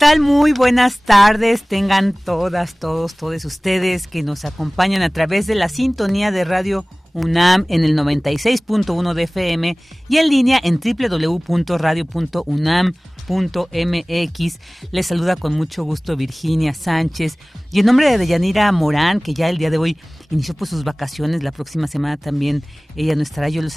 Tal? Muy buenas tardes. Tengan todas, todos, todos ustedes que nos acompañan a través de la sintonía de radio UNAM en el 96.1 de FM y en línea en www.radio.unam.mx. Les saluda con mucho gusto Virginia Sánchez y en nombre de Deyanira Morán, que ya el día de hoy inició pues sus vacaciones, la próxima semana también ella no estará, yo los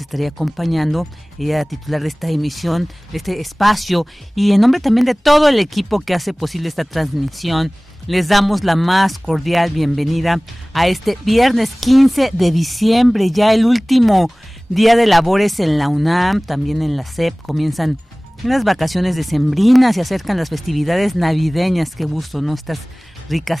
estaré acompañando, ella titular de esta emisión, de este espacio y en nombre también de todo el equipo que hace posible esta transmisión les damos la más cordial bienvenida a este viernes 15 de diciembre, ya el último día de labores en la UNAM, también en la SEP, comienzan las vacaciones decembrinas, y acercan las festividades navideñas, qué gusto, ¿no? Estas ricas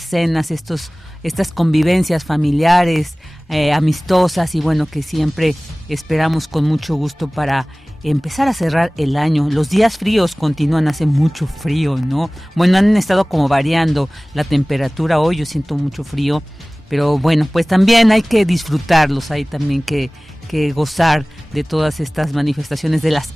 cenas, estos estas convivencias familiares, eh, amistosas y bueno, que siempre esperamos con mucho gusto para empezar a cerrar el año. Los días fríos continúan, hace mucho frío, ¿no? Bueno, han estado como variando la temperatura hoy, yo siento mucho frío, pero bueno, pues también hay que disfrutarlos, hay también que, que gozar de todas estas manifestaciones de las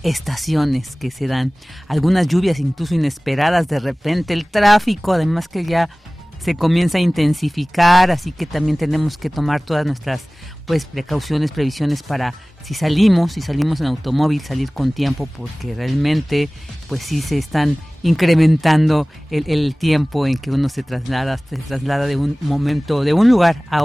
estaciones que se dan. Algunas lluvias incluso inesperadas de repente, el tráfico, además que ya se comienza a intensificar, así que también tenemos que tomar todas nuestras pues precauciones, previsiones para si salimos, si salimos en automóvil, salir con tiempo, porque realmente pues sí se están incrementando el, tiempo en que uno se traslada, se traslada de un momento, de un lugar a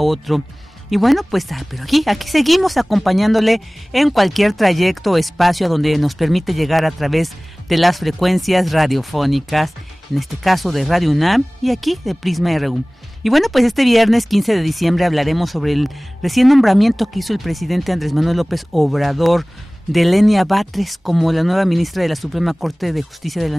otro. Y bueno, pues, ah, pero aquí, aquí seguimos acompañándole en cualquier trayecto o espacio donde nos permite llegar a través de las frecuencias radiofónicas, en este caso de Radio UNAM y aquí de Prisma RU. Y bueno, pues este viernes 15 de diciembre hablaremos sobre el recién nombramiento que hizo el presidente Andrés Manuel López Obrador de Lenia Batres como la nueva ministra de la Suprema Corte de Justicia de la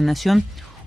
Nación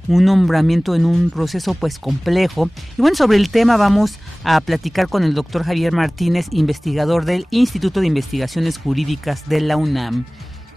un nombramiento en un proceso pues complejo. Y bueno, sobre el tema vamos a platicar con el doctor Javier Martínez, investigador del Instituto de Investigaciones Jurídicas de la UNAM.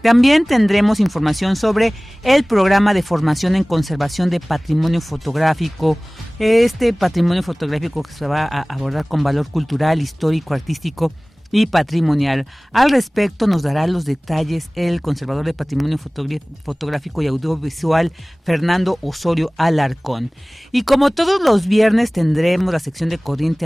También tendremos información sobre el programa de formación en conservación de patrimonio fotográfico. Este patrimonio fotográfico que se va a abordar con valor cultural, histórico, artístico y patrimonial. Al respecto nos dará los detalles el conservador de patrimonio fotográfico y audiovisual Fernando Osorio Alarcón. Y como todos los viernes tendremos la sección de Corriente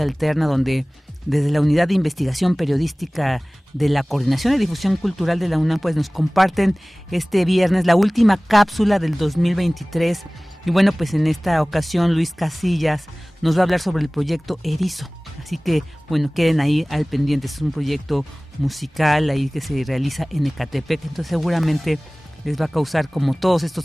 Alterna donde desde la Unidad de Investigación Periodística de la Coordinación de Difusión Cultural de la UNAM, pues nos comparten este viernes la última cápsula del 2023. Y bueno, pues en esta ocasión Luis Casillas nos va a hablar sobre el proyecto Erizo, Así que, bueno, queden ahí al pendiente. Es un proyecto musical ahí que se realiza en Ecatepec. Entonces, seguramente les va a causar, como todos estos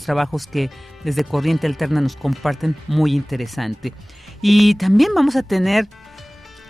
trabajos que desde Corriente Alterna nos comparten, muy interesante. Y también vamos a tener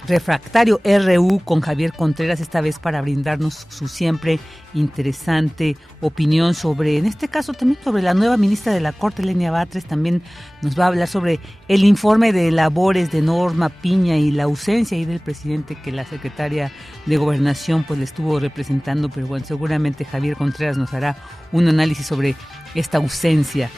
Refractario RU con Javier Contreras, esta vez para brindarnos su siempre interesante opinión sobre, en este caso también sobre la nueva ministra de la Corte, Lenia Batres, también nos va a hablar sobre el informe de labores de Norma Piña y la ausencia ahí del presidente que la secretaria de Gobernación pues le estuvo representando, pero bueno, seguramente Javier Contreras nos hará un análisis sobre esta ausencia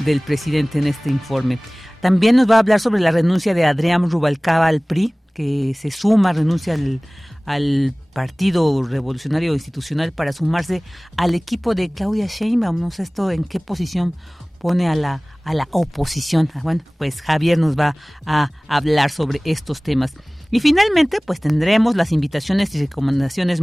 del presidente en este informe. También nos va a hablar sobre la renuncia de Adrián Rubalcaba al PRI, que se suma, renuncia al, al Partido Revolucionario Institucional para sumarse al equipo de Claudia Sheinbaum. No sé esto en qué posición pone a la, a la oposición. Ah, bueno, pues Javier nos va a hablar sobre estos temas. Y finalmente, pues tendremos las invitaciones y recomendaciones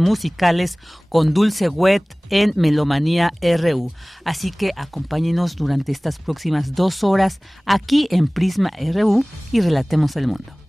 musicales con Dulce Wet en Melomanía RU. Así que acompáñenos durante estas próximas dos horas aquí en Prisma RU y relatemos el mundo.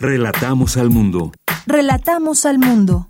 Relatamos al mundo. Relatamos al mundo.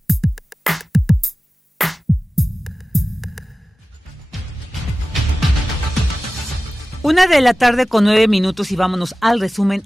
Una de la tarde con nueve minutos y vámonos al resumen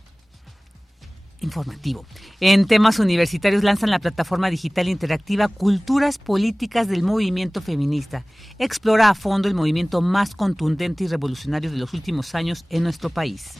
informativo. En temas universitarios lanzan la plataforma digital interactiva Culturas Políticas del Movimiento Feminista. Explora a fondo el movimiento más contundente y revolucionario de los últimos años en nuestro país.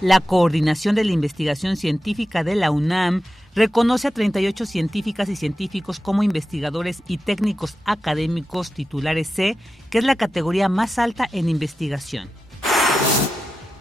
La Coordinación de la Investigación Científica de la UNAM reconoce a 38 científicas y científicos como investigadores y técnicos académicos titulares C, que es la categoría más alta en investigación.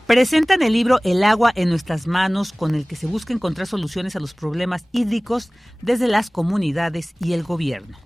Presentan el libro El agua en nuestras manos, con el que se busca encontrar soluciones a los problemas hídricos desde las comunidades y el gobierno.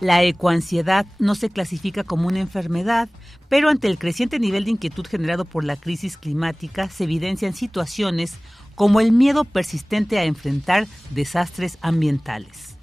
La ecoansiedad no se clasifica como una enfermedad, pero ante el creciente nivel de inquietud generado por la crisis climática se evidencian situaciones como el miedo persistente a enfrentar desastres ambientales.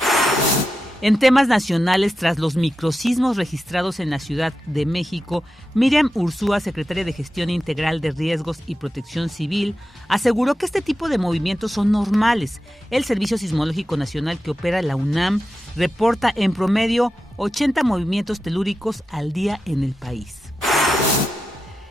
En temas nacionales, tras los microsismos registrados en la Ciudad de México, Miriam Ursúa, secretaria de Gestión Integral de Riesgos y Protección Civil, aseguró que este tipo de movimientos son normales. El Servicio Sismológico Nacional que opera la UNAM reporta en promedio 80 movimientos telúricos al día en el país.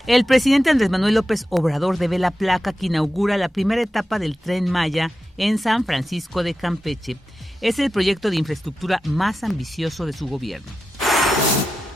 El presidente Andrés Manuel López Obrador debe la placa que inaugura la primera etapa del tren Maya en San Francisco de Campeche es el proyecto de infraestructura más ambicioso de su gobierno.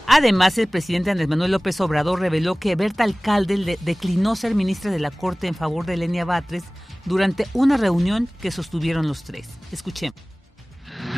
Además, el presidente Andrés Manuel López Obrador reveló que Berta Alcalde declinó ser ministra de la Corte en favor de Lenia Batres durante una reunión que sostuvieron los tres. Escuchemos.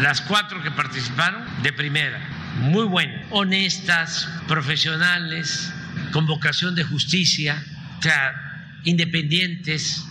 Las cuatro que participaron, de primera, muy buenas, honestas, profesionales, con vocación de justicia, o sea, independientes,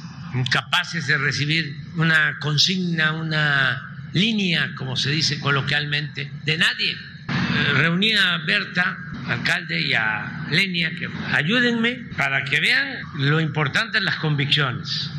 capaces de recibir una consigna, una línea, como se dice coloquialmente, de nadie. Eh, reuní a Berta, alcalde, y a Lenia, que ayúdenme para que vean lo importante de las convicciones.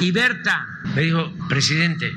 Y Berta me dijo, presidente,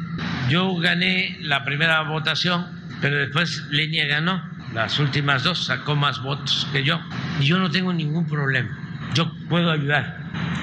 yo gané la primera votación, pero después Lenia ganó las últimas dos, sacó más votos que yo, y yo no tengo ningún problema. Yo puedo ayudar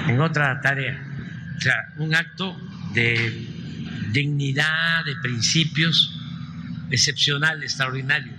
en otra tarea. O sea, un acto de dignidad, de principios excepcional, extraordinario.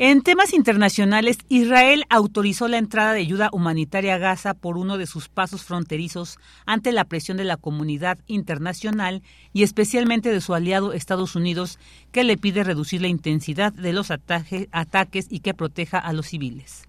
En temas internacionales, Israel autorizó la entrada de ayuda humanitaria a Gaza por uno de sus pasos fronterizos ante la presión de la comunidad internacional y especialmente de su aliado Estados Unidos, que le pide reducir la intensidad de los ataques y que proteja a los civiles.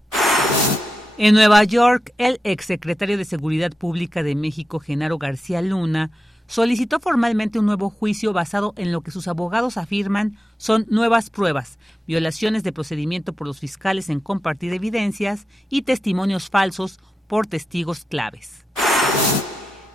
En Nueva York, el exsecretario de Seguridad Pública de México, Genaro García Luna, solicitó formalmente un nuevo juicio basado en lo que sus abogados afirman son nuevas pruebas, violaciones de procedimiento por los fiscales en compartir evidencias y testimonios falsos por testigos claves.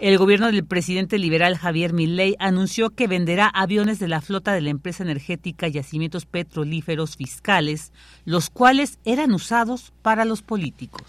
El gobierno del presidente liberal Javier Milei anunció que venderá aviones de la flota de la empresa energética Yacimientos Petrolíferos Fiscales, los cuales eran usados para los políticos.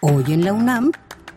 Hoy en la UNAM,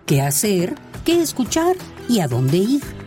¿qué hacer? ¿Qué escuchar? ¿Y a dónde ir?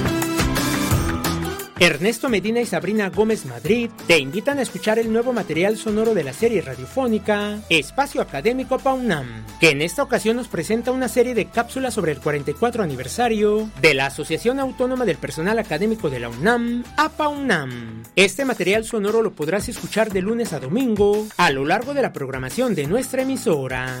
Ernesto Medina y Sabrina Gómez Madrid te invitan a escuchar el nuevo material sonoro de la serie radiofónica Espacio Académico PAUNAM, que en esta ocasión nos presenta una serie de cápsulas sobre el 44 aniversario de la Asociación Autónoma del Personal Académico de la UNAM, APAUNAM. Este material sonoro lo podrás escuchar de lunes a domingo a lo largo de la programación de nuestra emisora.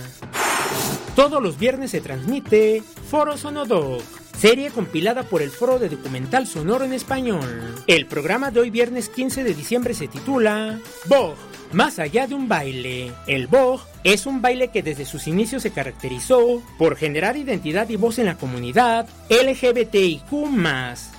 Todos los viernes se transmite Foro Sonodoc serie compilada por el Foro de Documental Sonoro en Español. El programa de hoy viernes 15 de diciembre se titula Bog, más allá de un baile. El Bog es un baile que desde sus inicios se caracterizó por generar identidad y voz en la comunidad LGBTIQ,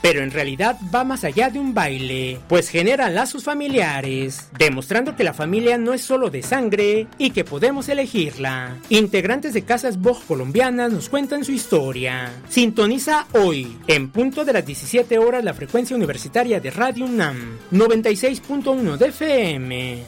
pero en realidad va más allá de un baile, pues genera lazos familiares, demostrando que la familia no es solo de sangre y que podemos elegirla. Integrantes de casas Bog colombianas nos cuentan su historia. Sintoniza hoy, en punto de las 17 horas, la frecuencia universitaria de Radio UNAM, 96.1 de FM.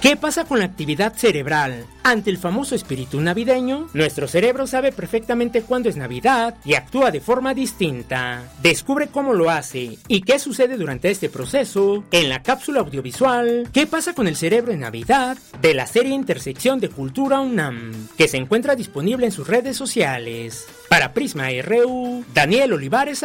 ¿Qué pasa con la actividad cerebral? Ante el famoso espíritu navideño, nuestro cerebro sabe perfectamente cuándo es Navidad y actúa de forma distinta. Descubre cómo lo hace y qué sucede durante este proceso en la cápsula audiovisual ¿Qué pasa con el cerebro en Navidad? de la serie Intersección de Cultura UNAM, que se encuentra disponible en sus redes sociales. Para Prisma RU, Daniel Olivares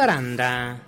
Aranda.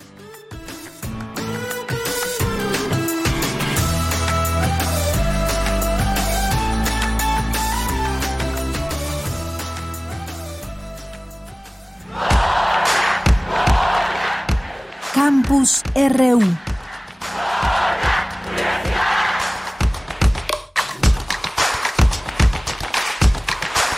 Campus RU.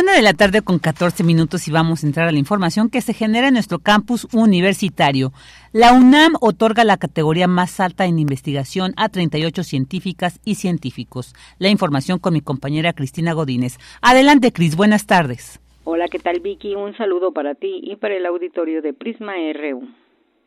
Una de la tarde con 14 minutos y vamos a entrar a la información que se genera en nuestro campus universitario. La UNAM otorga la categoría más alta en investigación a 38 científicas y científicos. La información con mi compañera Cristina Godínez. Adelante, Cris, buenas tardes. Hola, ¿qué tal, Vicky? Un saludo para ti y para el auditorio de Prisma RU.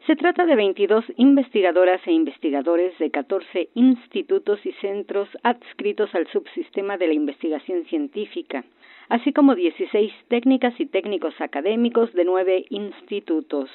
Se trata de 22 investigadoras e investigadores de 14 institutos y centros adscritos al subsistema de la investigación científica así como 16 técnicas y técnicos académicos de nueve institutos.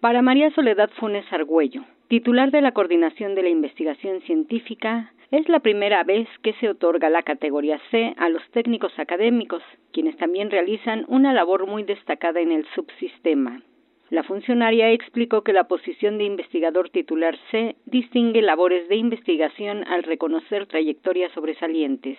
Para María Soledad Funes Argüello, titular de la Coordinación de la Investigación Científica, es la primera vez que se otorga la categoría C a los técnicos académicos, quienes también realizan una labor muy destacada en el subsistema. La funcionaria explicó que la posición de investigador titular C distingue labores de investigación al reconocer trayectorias sobresalientes.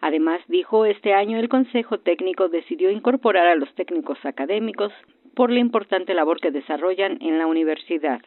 Además, dijo, este año el Consejo Técnico decidió incorporar a los técnicos académicos por la importante labor que desarrollan en la universidad.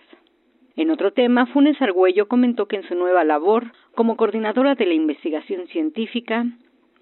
En otro tema, Funes Argüello comentó que en su nueva labor como coordinadora de la investigación científica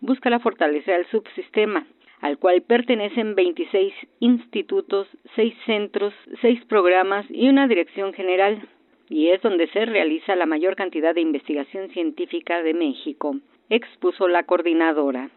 busca la fortalecer al subsistema, al cual pertenecen 26 institutos, 6 centros, 6 programas y una dirección general, y es donde se realiza la mayor cantidad de investigación científica de México expuso la coordinadora.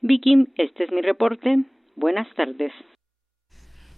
Vicky, este es mi reporte. Buenas tardes.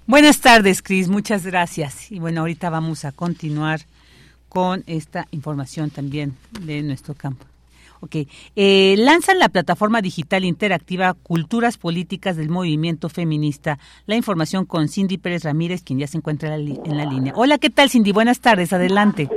Buenas tardes, Cris. Muchas gracias. Y bueno, ahorita vamos a continuar con esta información también de nuestro campo. Ok, eh, lanzan la plataforma digital interactiva Culturas Políticas del Movimiento Feminista. La información con Cindy Pérez Ramírez, quien ya se encuentra en la línea. Hola, ¿qué tal, Cindy? Buenas tardes, adelante.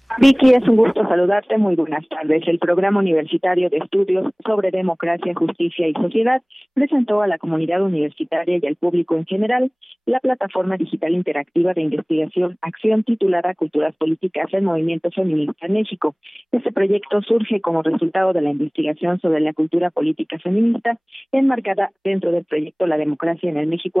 Vicky, es un gusto saludarte. Muy buenas tardes. El Programa Universitario de Estudios sobre Democracia, Justicia y Sociedad presentó a la comunidad universitaria y al público en general la plataforma digital interactiva de investigación Acción titulada Culturas Políticas del Movimiento Feminista en México. Este proyecto surge como resultado de la investigación sobre la cultura política feminista enmarcada dentro del proyecto La Democracia en el México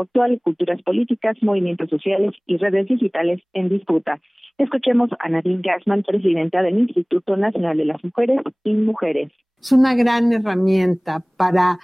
actual, Culturas Políticas, Movimientos Sociales y Redes Digitales en Disputa. Escuchemos a Nadine Gassman, presidenta del Instituto Nacional de las Mujeres y Mujeres. Es una gran herramienta para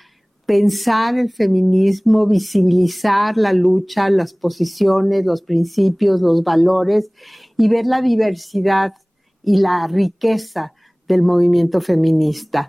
pensar el feminismo, visibilizar la lucha, las posiciones, los principios, los valores y ver la diversidad y la riqueza del movimiento feminista.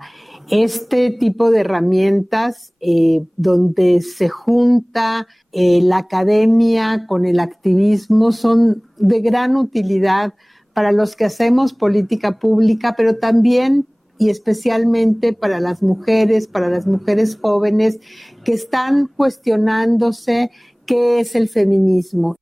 Este tipo de herramientas eh, donde se junta eh, la academia con el activismo son de gran utilidad para los que hacemos política pública, pero también y especialmente para las mujeres, para las mujeres jóvenes que están cuestionándose qué es el feminismo.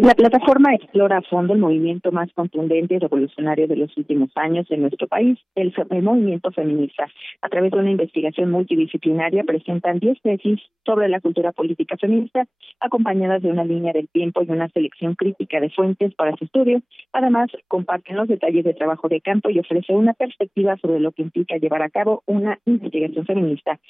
La plataforma explora a fondo el movimiento más contundente y revolucionario de los últimos años en nuestro país, el, movimiento feminista. A través de una investigación multidisciplinaria presentan 10 tesis sobre la cultura política feminista, acompañadas de una línea del tiempo y una selección crítica de fuentes para su estudio. Además, comparten los detalles de trabajo de campo y ofrece una perspectiva sobre lo que implica llevar a cabo una investigación feminista.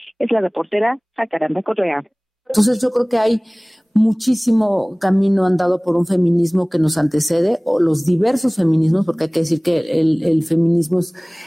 Es la reportera Jacaranda Correa. Entonces yo creo que hay muchísimo camino andado por un feminismo que nos antecede, o los diversos feminismos, porque hay que decir que el, feminismo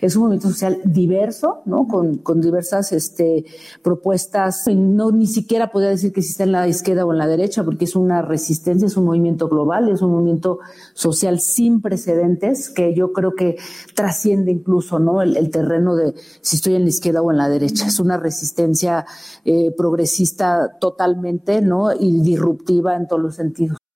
es, un movimiento social diverso, ¿no? Con, diversas este, propuestas. No ni siquiera podría decir que existe en la izquierda o en la derecha, porque es una resistencia, es un movimiento global, es un movimiento social sin precedentes, que yo creo que trasciende incluso, ¿no? El, terreno de si estoy en la izquierda o en la derecha. Es una resistencia eh, progresista totalmente, ¿no? Y disruptiva en todos los sentidos.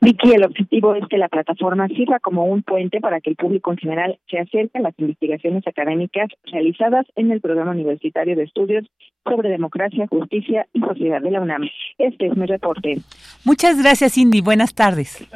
Vicky, el objetivo es que la plataforma sirva como un puente para que el público en general se acerque a las investigaciones académicas realizadas en el programa universitario de estudios sobre democracia, justicia y sociedad de la UNAM. Este es mi reporte. Muchas gracias, Cindy. Buenas tardes.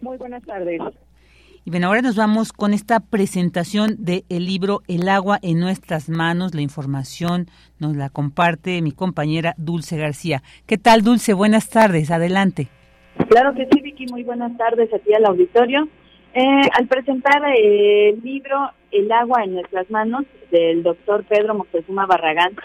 Muy buenas tardes. Y bien, ahora nos vamos con esta presentación del libro El agua en nuestras manos. La información nos la comparte mi compañera Dulce García. ¿Qué tal, Dulce? Buenas tardes. Adelante. Claro que sí, Vicky. Muy buenas tardes aquí al auditorio. Eh, al presentar el libro El agua en nuestras manos del doctor Pedro Moctezuma Barragán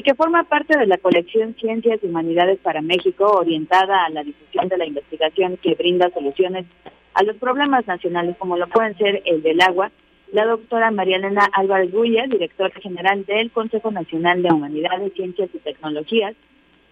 y que forma parte de la colección Ciencias y Humanidades para México orientada a la difusión de la investigación que brinda soluciones a los problemas nacionales como lo pueden ser el del agua, la doctora María Elena Álvarez Guya, directora general del Consejo Nacional de Humanidades, Ciencias y Tecnologías,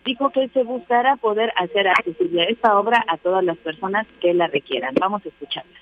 dijo que se buscará poder hacer accesible esta obra a todas las personas que la requieran. Vamos a escucharla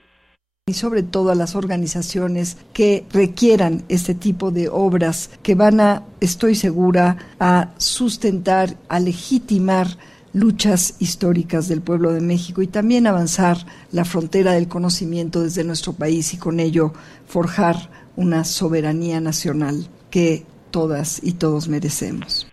y sobre todo a las organizaciones que requieran este tipo de obras que van a, estoy segura, a sustentar, a legitimar luchas históricas del pueblo de México y también avanzar la frontera del conocimiento desde nuestro país y con ello forjar una soberanía nacional que todas y todos merecemos.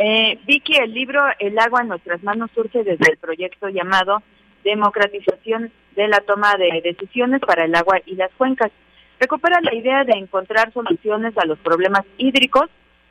Eh, Vicky, el libro El agua en nuestras manos surge desde el proyecto llamado Democratización de la toma de decisiones para el agua y las cuencas. Recupera la idea de encontrar soluciones a los problemas hídricos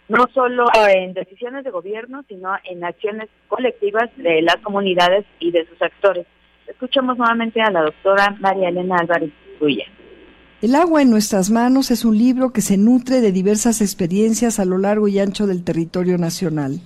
no solo en decisiones de gobierno, sino en acciones colectivas de las comunidades y de sus actores. Escuchamos nuevamente a la doctora María Elena Álvarez Ruya. El agua en nuestras manos es un libro que se nutre de diversas experiencias a lo largo y ancho del territorio nacional,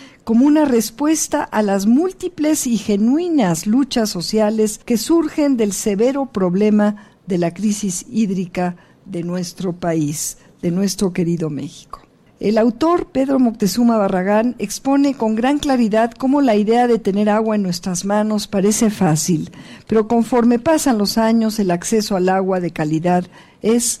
como una respuesta a las múltiples y genuinas luchas sociales que surgen del severo problema de la crisis hídrica de nuestro país, de nuestro querido México. El autor Pedro Moctezuma Barragán expone con gran claridad cómo la idea de tener agua en nuestras manos parece fácil, pero conforme pasan los años el acceso al agua de calidad es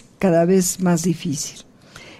cada vez más difícil.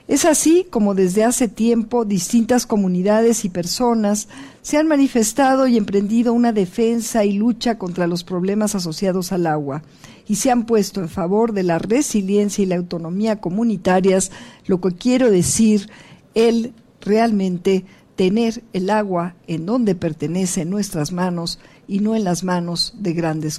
Es así como desde hace tiempo distintas comunidades y personas se han manifestado y emprendido una defensa y lucha contra los problemas asociados al agua y se han puesto en favor de la resiliencia y la autonomía comunitarias, lo que quiero decir, el realmente tener el agua en donde pertenece en nuestras manos y no en las manos de grandes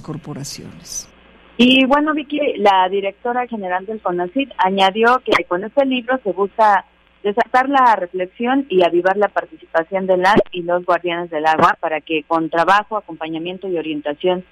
corporaciones. Y bueno, Vicky, la directora general del CONACYT añadió que con este libro se busca desatar la reflexión y avivar la participación de las y los guardianes del agua para que con trabajo, acompañamiento y orientación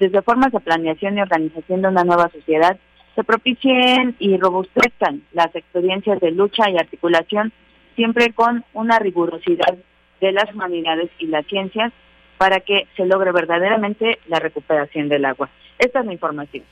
desde formas de planeación y organización de una nueva sociedad, se propicien y robustezcan las experiencias de lucha y articulación, siempre con una rigurosidad de las humanidades y las ciencias para que se logre verdaderamente la recuperación del agua. Esta es la información.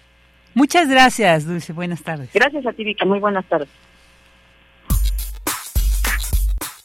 Muchas gracias, Dulce. Buenas tardes. Gracias a ti, Vika. Muy buenas tardes.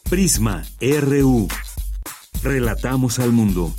Prisma RU. Relatamos al mundo.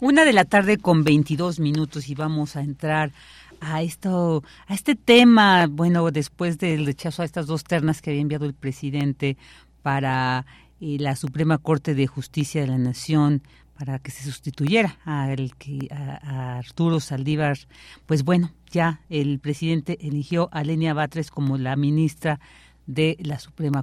Una de la tarde con 22 minutos y vamos a entrar a esto, a este tema, bueno, después del rechazo a estas dos ternas que había enviado el presidente para eh, la Suprema Corte de Justicia de la Nación para que se sustituyera a, que, a, Arturo Saldívar, pues bueno, ya el presidente eligió a Lenia Batres como la ministra de la Suprema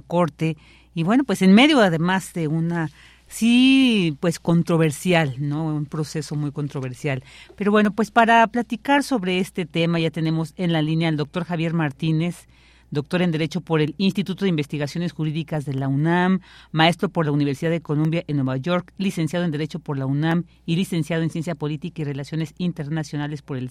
Corte y bueno, pues en medio además de una sí, pues controversial, ¿no? Un proceso muy controversial. Pero bueno, pues para platicar sobre este tema ya tenemos en la línea al doctor Javier Martínez, doctor en Derecho por el Instituto de Investigaciones Jurídicas de la UNAM, maestro por la Universidad de Columbia en Nueva York, licenciado en Derecho por la UNAM y licenciado en Ciencia Política y Relaciones Internacionales por el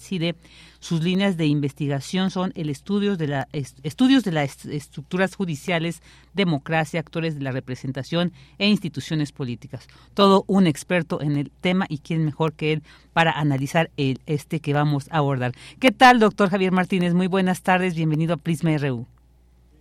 CIDE. Sus líneas de investigación son el estudio de la, estudios de las estructuras judiciales, democracia, actores de la representación e instituciones políticas. Todo un experto en el tema y quién mejor que él para analizar el, este que vamos a abordar. ¿Qué tal, doctor Javier Martínez? Muy buenas tardes, bienvenido a Prisma RU.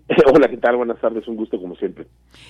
Hola, ¿qué tal? Buenas tardes, un gusto como siempre.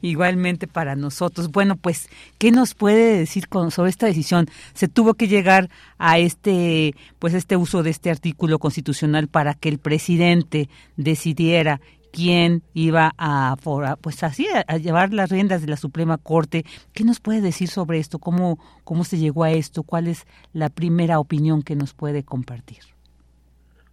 Igualmente para nosotros. Bueno, pues, ¿qué nos puede decir con, sobre esta decisión? Se tuvo que llegar a este, pues, este uso de este artículo constitucional para que el presidente decidiera quién iba a, pues así, a, llevar las riendas de la Suprema Corte. ¿Qué nos puede decir sobre esto? ¿Cómo, cómo se llegó a esto? ¿Cuál es la primera opinión que nos puede compartir?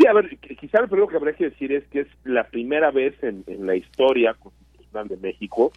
Sí, a ver, quizá lo primero que habría que decir es que es la primera vez en, la historia constitucional de México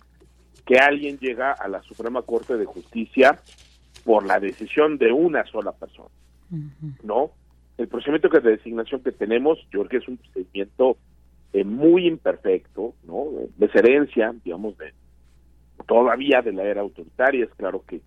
que alguien llega a la Suprema Corte de Justicia por la decisión de una sola persona, ¿no? El procedimiento de designación que tenemos, yo creo que es un procedimiento eh, muy imperfecto, ¿no? Es herencia, digamos, de todavía de la era autoritaria. Es claro que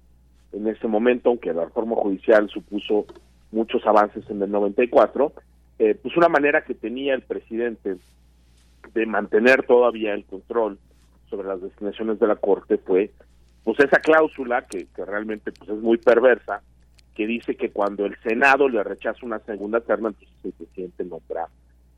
en ese momento, aunque la reforma judicial supuso muchos avances en el 94, eh, pues una manera que tenía el presidente de mantener todavía el control sobre las designaciones de la Corte fue pues esa cláusula que, que realmente pues es muy perversa, que dice que cuando el Senado le rechaza una segunda terna, entonces el presidente nombra,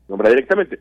nombra directamente.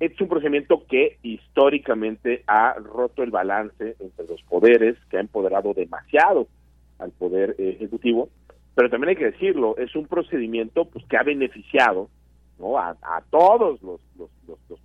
Es un procedimiento que históricamente ha roto el balance entre los poderes, que ha empoderado demasiado al poder ejecutivo, pero también hay que decirlo, es un procedimiento pues que ha beneficiado ¿no? a, todos los,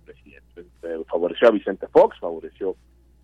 presidentes. Eh, favoreció a Vicente Fox, favoreció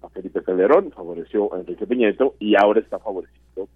a Felipe Calderón, favoreció a Enrique Piñeto y ahora está favoreciendo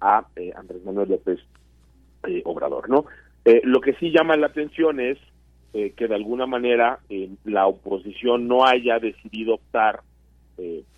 a eh, Andrés Manuel López eh, Obrador. ¿no? lo que sí llama la atención es que de alguna manera la oposición no haya decidido optar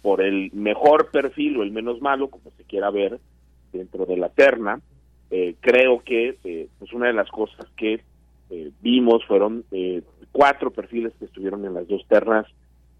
por el mejor perfil o el menos malo, como se quiera ver, dentro de la terna. creo que pues una de las cosas que vimos fueron cuatro perfiles que estuvieron en las dos ternas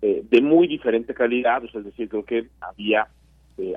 de muy diferente calidad, es decir, creo que había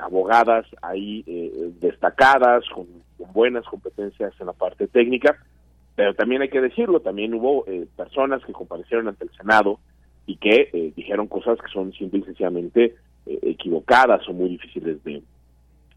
abogadas ahí destacadas, con buenas competencias en la parte técnica, pero también hay que decirlo, también hubo eh, personas que comparecieron ante el Senado y que eh, dijeron cosas que son simple y sencillamente eh, equivocadas o muy difíciles de,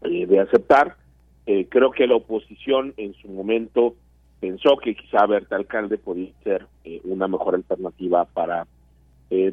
de aceptar. creo que la oposición en su momento pensó que quizá Berta Alcalde podía ser una mejor alternativa para,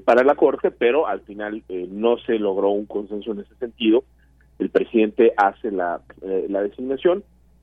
para la Corte, pero al final no se logró un consenso en ese sentido. El presidente hace la, la designación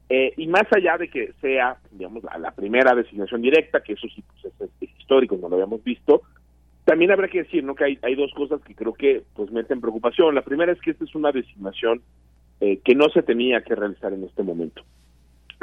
eh, y más allá de que sea, digamos, la, primera designación directa, que eso sí pues, es, histórico, no lo habíamos visto, también habrá que decir, ¿no? Que hay, hay dos cosas que creo que pues meten preocupación. La primera es que esta es una designación eh, que no se tenía que realizar en este momento,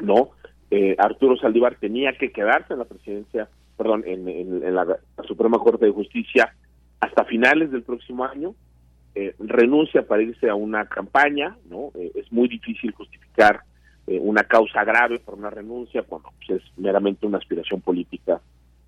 ¿no? Eh, Arturo Saldívar tenía que quedarse en la presidencia, perdón, en, la, Suprema Corte de Justicia hasta finales del próximo año. renuncia para irse a una campaña, ¿no? es muy difícil justificar eh, una causa grave por una renuncia cuando pues, es meramente una aspiración política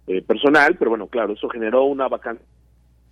eh, personal, pero bueno, claro, eso generó una vacante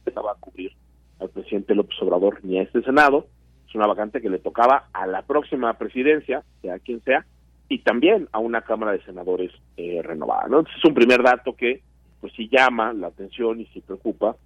que estaba a cubrir al presidente López Obrador ni a este Senado, es una vacante que le tocaba a la próxima presidencia, sea quien sea, y también a una Cámara de Senadores eh, renovada, ¿no? Entonces es un primer dato que pues sí llama la atención y sí preocupa.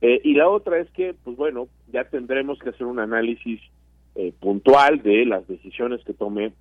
y la otra es que, pues bueno, ya tendremos que hacer un análisis puntual de las decisiones que tome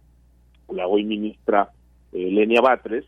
la hoy ministra eh, Lenia Batres,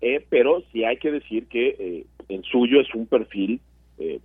eh, pero sí hay que decir que eh, en suyo es un perfil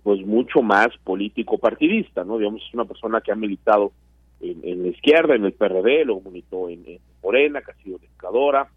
pues mucho más político partidista, ¿no? Digamos, es una persona que ha militado en, la izquierda, en el PRD, lo militó en, Morena, que ha sido educadora,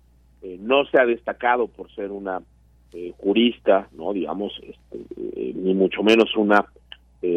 no se ha destacado por ser una jurista, ¿no? Digamos, este, ni mucho menos una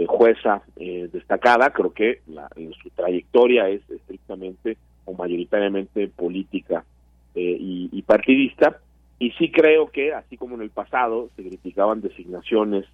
jueza destacada, creo que la, en su trayectoria es estrictamente mayoritariamente política eh, y, partidista. Y sí creo que, así como en el pasado se criticaban designaciones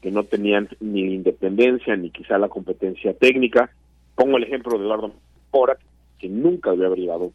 que no tenían ni independencia ni quizá la competencia técnica, pongo el ejemplo de Eduardo Mora, que nunca había llegado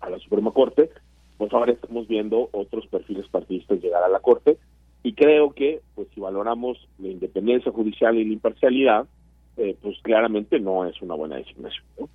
a la Suprema Corte, pues ahora estamos viendo otros perfiles partidistas llegar a la Corte y creo que, pues si valoramos la independencia judicial y la imparcialidad, eh, pues claramente no es una buena designación.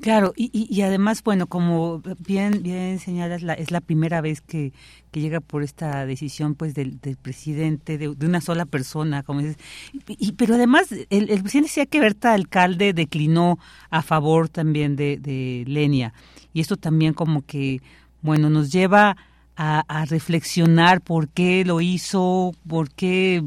Claro, y, y, además, bueno, como bien bien señalas, la, es la primera vez que, que llega por esta decisión pues del, del presidente, de, una sola persona, como dices. Y, pero además, el, el, presidente decía que Berta Alcalde declinó a favor también de, de Lenia. Y esto también como que, bueno, nos lleva a, a reflexionar por qué lo hizo, por qué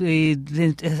eh,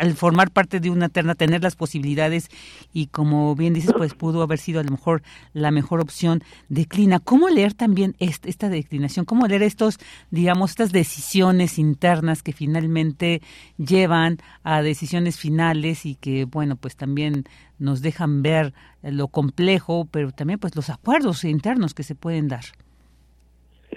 al formar parte de una terna, tener las posibilidades y como bien dices, pues pudo haber sido a lo mejor la mejor opción, declina. ¿Cómo leer también esta declinación? ¿Cómo leer estos, digamos, estas decisiones internas que finalmente llevan a decisiones finales y que, bueno, pues también nos dejan ver lo complejo, pero también pues los acuerdos internos que se pueden dar?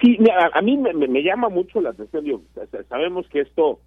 Sí, a, mí me, me, llama mucho la atención, digo, sabemos que esto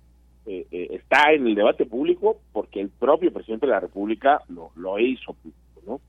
eh, eh, está en el debate público porque el propio presidente de la República lo, lo hizo público, ¿no?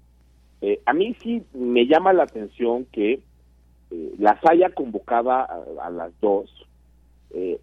Eh, a mí sí me llama la atención que las haya convocada a, las dos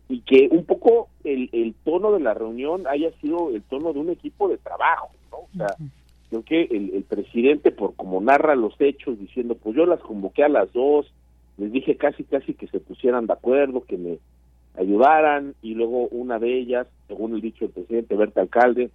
y que un poco el, el tono de la reunión haya sido el tono de un equipo de trabajo, ¿no? O sea, creo que el, el presidente, por como narra los hechos, diciendo, pues yo las convoqué a las dos, les dije casi, casi que se pusieran de acuerdo, que me ayudaran y luego una de ellas, según el dicho del presidente Berta Alcalde,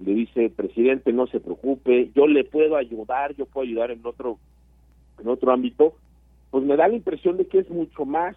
le dice, presidente, no se preocupe, yo le puedo ayudar, yo puedo ayudar en otro, en otro ámbito, pues me da la impresión de que es mucho más,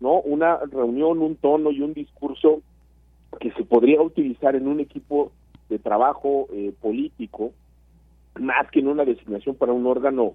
¿no? Una reunión, un tono y un discurso que se podría utilizar en un equipo de trabajo eh, político, más que en una designación para un órgano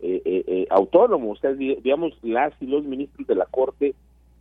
eh, eh, autónomo. O sea, digamos, las y los ministros de la Corte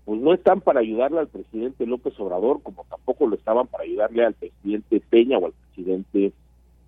pues no están para ayudarle al presidente López Obrador, como tampoco lo estaban para ayudarle al presidente Peña o al presidente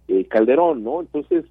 eh, Calderón, ¿no? Entonces,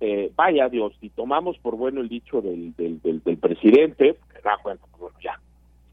eh, vaya Dios, si tomamos por bueno el dicho del, del, del, presidente, da cuenta, pues bueno, ya,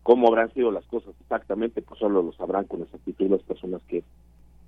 cómo habrán sido las cosas exactamente, pues solo lo sabrán con exactitud las personas que,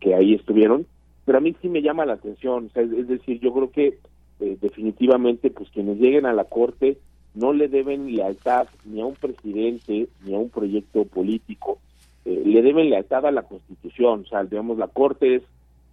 que ahí estuvieron, pero a mí sí me llama la atención, es, decir, yo creo que eh, definitivamente, pues quienes lleguen a la Corte, no le deben lealtad ni a un presidente ni a un proyecto político, eh, le deben lealtad a la Constitución, o sea, digamos, la Corte es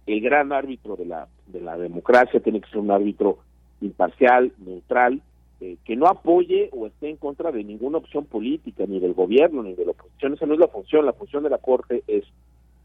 el gran árbitro de la, de la democracia, tiene que ser un árbitro imparcial, neutral, eh, que no apoye o esté en contra de ninguna opción política, ni del gobierno, ni de la oposición, esa no es la función, la función de la Corte es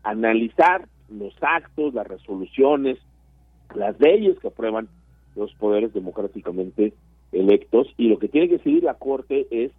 analizar los actos, las resoluciones, las leyes que aprueban los poderes democráticamente electos y lo que tiene que decidir la Corte es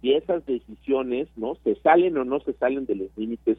si esas decisiones no se salen o no se salen de los límites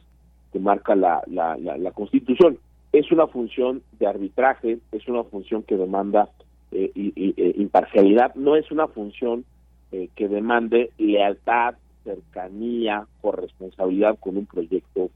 que marca la, la, la, Constitución. Es una función de arbitraje, es una función que demanda eh, eh, imparcialidad, no es una función eh, que demande lealtad, cercanía, corresponsabilidad con un proyecto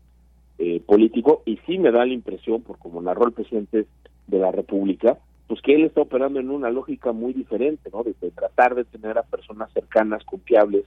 político y sí me da la impresión, por como narró el presidente de la República, pues que él está operando en una lógica muy diferente, ¿no? De, tratar de tener a personas cercanas, confiables,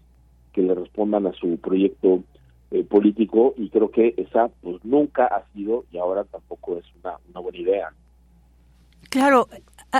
que le respondan a su proyecto eh, político y creo que esa pues nunca ha sido y ahora tampoco es una, una buena idea. Claro,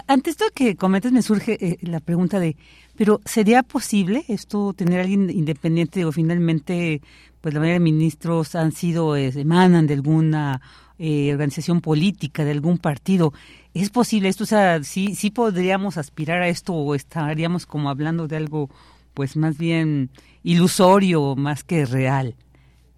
antes de que comentes me surge eh, la pregunta de, pero ¿sería posible esto tener a alguien independiente o finalmente pues la mayoría de ministros han sido, eh, emanan de alguna eh, organización política, de algún partido. ¿Es posible esto? O sea, ¿sí, sí podríamos aspirar a esto o estaríamos como hablando de algo pues más bien ilusorio más que real,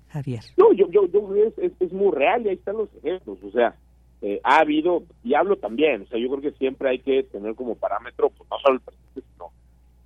Javier? No, yo, yo, yo es, es, muy real y ahí están los ejemplos. O sea, eh, ha habido, y hablo también, o sea, yo creo que siempre hay que tener como parámetro, pues no solo el presidente, sino,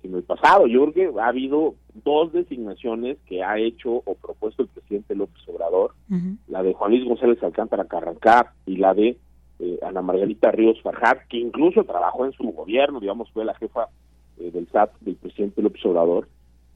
sino el pasado. Yo creo que ha habido dos designaciones que ha hecho o propuesto el presidente López Obrador, la de Juan Luis González Alcántara Carrancar y la de eh, Ana Margarita Ríos Farjat, que incluso trabajó en su gobierno, digamos, fue la jefa eh, del SAT del presidente López Obrador,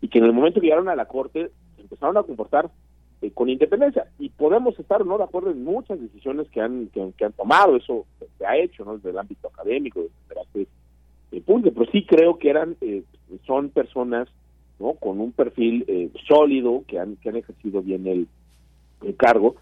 y que en el momento que llegaron a la Corte empezaron a comportar eh, con independencia. Y podemos estar no de acuerdo en muchas decisiones que han, que, han tomado, eso se ha hecho, ¿no? Desde el ámbito académico, desde el público, pero sí creo que eran, son personas ¿no? Con un perfil eh, sólido, que han, que han ejercido bien el, cargo.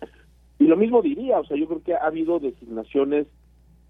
Y lo mismo diría, o sea, yo creo que ha habido designaciones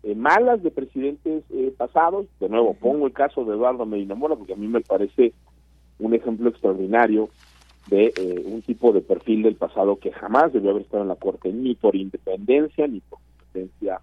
eh, malas de presidentes eh, pasados. De nuevo, pongo el caso de Eduardo Medina Mora, porque a mí me parece un ejemplo extraordinario de eh, un tipo de perfil del pasado que jamás debió haber estado en la Corte, ni por independencia, ni por competencia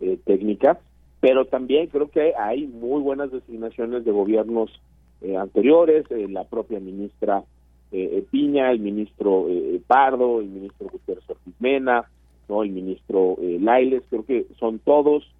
eh, técnica, pero también creo que hay muy buenas designaciones de gobiernos eh, anteriores, la propia ministra Piña, el ministro Pardo, el ministro Gutiérrez Ortiz Mena, ¿no? el ministro Lailes, creo que son todos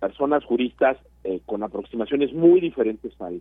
personas juristas con aproximaciones muy diferentes al,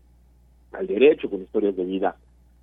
al derecho, con historias de vida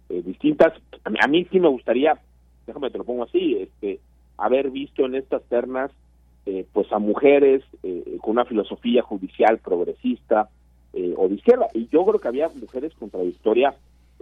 eh, distintas. A mí, sí me gustaría, déjame te lo pongo así, este, haber visto en estas ternas eh, pues a mujeres eh, con una filosofía judicial progresista o de izquierda. Y yo creo que había mujeres con trayectoria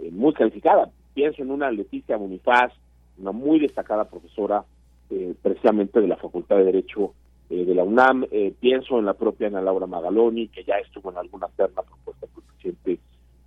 muy calificada. Pienso en una Leticia Bonifaz, una muy destacada profesora precisamente de la Facultad de Derecho de la UNAM. pienso en la propia Ana Laura Magaloni, que ya estuvo en alguna terna propuesta por el presidente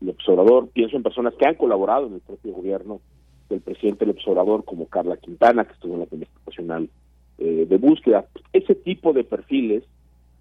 el observador, pienso en personas que han colaborado en el propio gobierno del presidente del observador, como Carla Quintana, que estuvo en la Comisión Nacional eh, de Búsqueda. Ese tipo de perfiles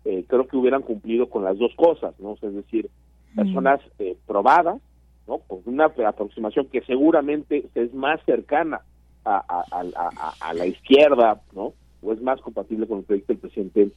eh, creo que hubieran cumplido con las dos cosas, ¿no? es decir, personas eh, probadas, ¿no? Con una aproximación que seguramente es más cercana a, a, la izquierda, ¿no? O es más compatible con el proyecto del presidente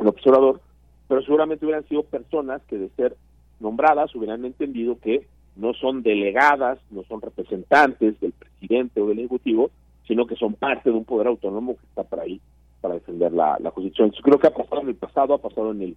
el observador, pero seguramente hubieran sido personas que de ser nombradas hubieran entendido que no son delegadas, no son representantes del presidente o del ejecutivo, sino que son parte de un poder autónomo que está por ahí para defender la, la Constitución. creo que ha pasado en el pasado, ha pasado en el,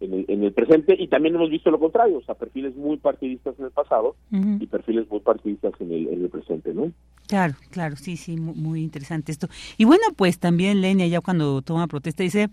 en el, presente y también hemos visto lo contrario, o sea, perfiles muy partidistas en el pasado y perfiles muy partidistas en el, en el presente, ¿no? Claro, claro, sí, sí, muy, muy interesante esto. Y bueno, pues también Lenia ya cuando toma protesta dice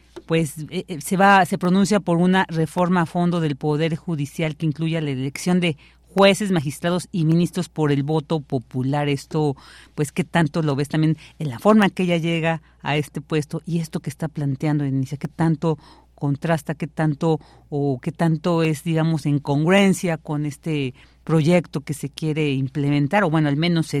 pues eh, eh, se va se pronuncia por una reforma a fondo del poder judicial que incluya la elección de jueces, magistrados y ministros por el voto popular. Esto, pues, ¿qué tanto lo ves también en la forma en que ella llega a este puesto y esto que está planteando Inicia? ¿Qué tanto contrasta, qué tanto o qué tanto es, digamos, en congruencia con este proyecto que se quiere implementar, o bueno, al menos se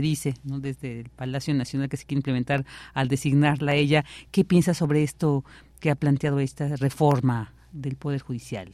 dice ¿no? desde el Palacio Nacional que se quiere implementar al designarla ella. ¿Qué piensa sobre esto, que ha planteado esta reforma del Poder Judicial?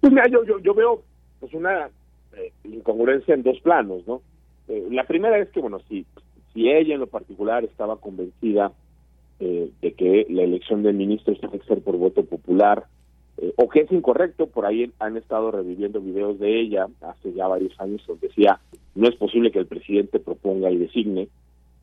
Pues mira, yo, yo, veo pues una eh, incongruencia en dos planos, ¿no? Eh, la primera es que, bueno, si, si ella en lo particular estaba convencida eh, de que la elección del ministro tiene que ser por voto popular, o que es incorrecto, por ahí han estado reviviendo videos de ella hace ya varios años donde decía, no es posible que el presidente proponga y designe,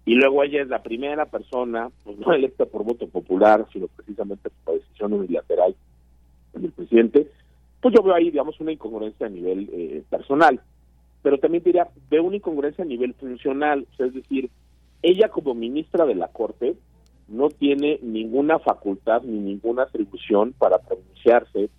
y luego ella es la primera persona, pues no electa por voto popular, sino precisamente por decisión unilateral del presidente, pues yo veo ahí, digamos, una incongruencia a nivel eh, personal. Pero también diría, veo una incongruencia a nivel funcional, es decir, ella como ministra de la Corte no tiene ninguna facultad ni ninguna atribución para pronunciarse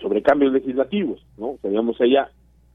sobre cambios legislativos, ¿no? O ella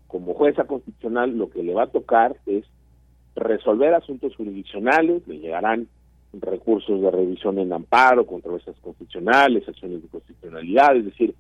como jueza constitucional lo que le va a tocar es resolver asuntos jurisdiccionales, le llegarán recursos de revisión en amparo, controversias constitucionales, acciones de constitucionalidad, es decir,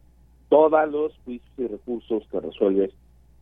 todos los juicios y recursos que resuelve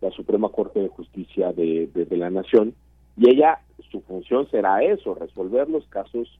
la Suprema Corte de Justicia de, la Nación, y ella, su función será eso, resolver los casos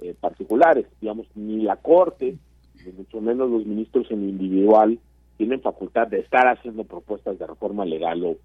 eh, particulares, digamos, ni la Corte, ni mucho menos los ministros en individual, tienen facultad de estar haciendo propuestas de reforma legal o,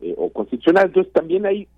eh, constitucional. Entonces también hay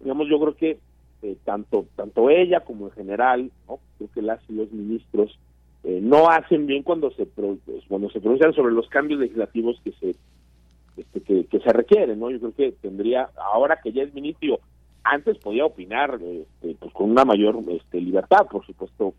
digamos, yo creo que eh, tanto tanto ella como en general, ¿no? creo que las y los ministros eh, no hacen bien cuando se pues, cuando se pronuncian sobre los cambios legislativos que se este, que, se requieren, ¿no? Yo creo que tendría ahora que ya es ministro, antes podía opinar este, pues con una mayor este, libertad, por supuesto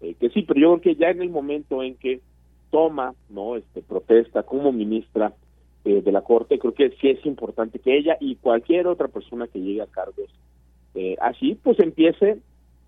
eh, que sí, pero yo creo que ya en el momento en que toma, ¿no? Este protesta como ministra eh, de la Corte, creo que sí es importante que ella y cualquier otra persona que llegue a cargos eh, así, pues empiece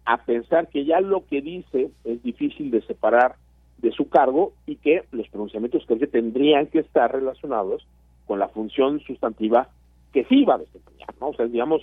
a pensar que ya lo que dice es difícil de separar de su cargo y que los pronunciamientos que tendrían que estar relacionados con la función sustantiva que sí va a desempeñar, ¿no? O sea, digamos,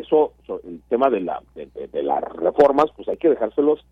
eso, el tema de, la, de, las reformas, pues hay que dejárselos,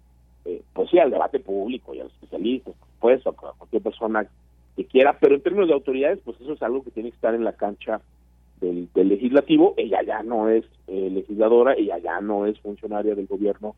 eh, pues sí, al debate público y a los especialistas, supuesto, a cualquier persona que quiera, pero en términos de autoridades, pues eso es algo que tiene que estar en la cancha del, legislativo. Ella ya no es eh, legisladora, ella ya no es funcionaria del gobierno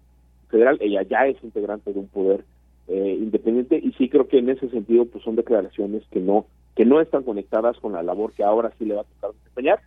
federal, ella ya es integrante de un poder eh, independiente y sí creo que en ese sentido pues son declaraciones que no que no están conectadas con la labor que ahora sí le va a tocar desempeñar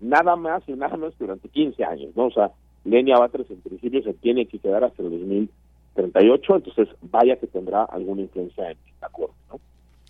nada más y nada menos durante 15 años, ¿no? O sea, Lenia Batres en principio se tiene que quedar hasta el 2038, entonces vaya que tendrá alguna influencia en la Corte, ¿no?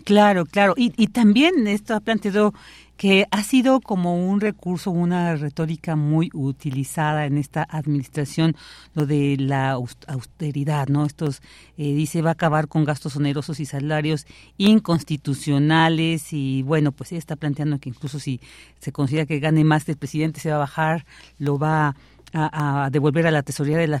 Claro, claro. Y, y también esto ha planteado que ha sido como un recurso, una retórica muy utilizada en esta administración, lo de la austeridad, ¿no? Estos, eh, dice, va a acabar con gastos onerosos y salarios inconstitucionales y bueno, pues ella está planteando que incluso si se considera que gane más el presidente se va a bajar, lo va a, a devolver a la tesorería de la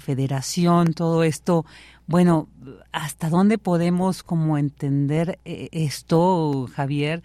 federación, todo esto bueno, ¿hasta dónde podemos como entender eh, esto, Javier?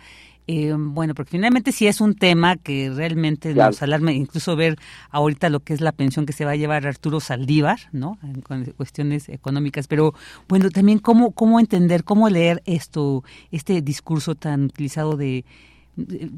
Eh, bueno, porque finalmente sí es un tema que realmente nos alarma, incluso ver ahorita lo que es la pensión que se va a llevar Arturo Saldívar, ¿no? Con cuestiones económicas, pero bueno, también cómo, cómo entender, cómo leer esto, este discurso tan utilizado de,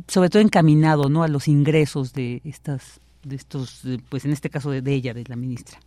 sobre todo encaminado, ¿no? A los ingresos de estas, de estos, pues en este caso de ella, de la ministra.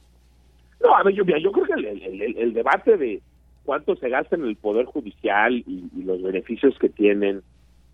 No, a ver, yo, yo creo que el, debate de cuánto se gasta en el Poder Judicial y, los beneficios que tienen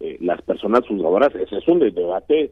eh, las personas juzgadoras, ese es un debate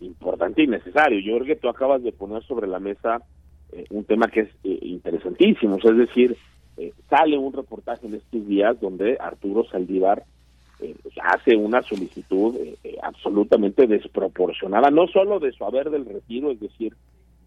importante y necesario. Yo creo que tú acabas de poner sobre la mesa eh, un tema que es eh, interesantísimo, es decir, sale un reportaje en estos días donde Arturo Saldívar hace una solicitud absolutamente desproporcionada, no solo de su haber del retiro, es decir,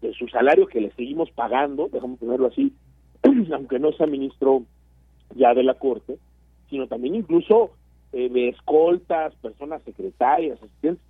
de su salario que le seguimos pagando, dejamos ponerlo así, aunque no sea ministro ya de la Corte, sino también incluso eh, de escoltas, personas secretarias, asistentes.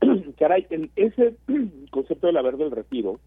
Caray, ese concepto del haber del retiro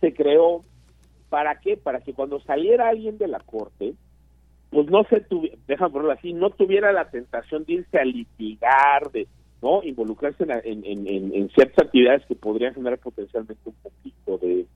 se creó para qué? Para que cuando saliera alguien de la Corte, pues no se tuviera, déjame ponerlo así, no tuviera la tentación de irse a litigar, de no involucrarse en, en, ciertas actividades que podrían generar potencialmente un poquito de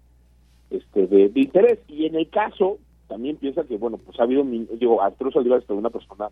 este de, interés. Y en el caso también piensa que bueno pues ha habido digo Arturo Saldívar es una persona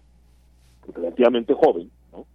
relativamente joven no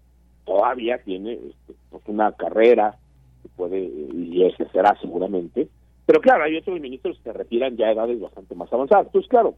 todavía tiene este, pues una carrera que puede y ejercerá seguramente. Pero claro hay otros ministros que se retiran ya a edades bastante más avanzadas. Entonces claro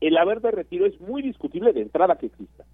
el haber de retiro es muy discutible de entrada que exista.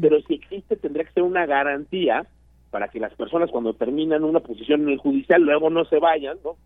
Pero si existe tendría que ser una garantía para que las personas cuando terminan una posición en el judicial luego no se vayan, ¿no?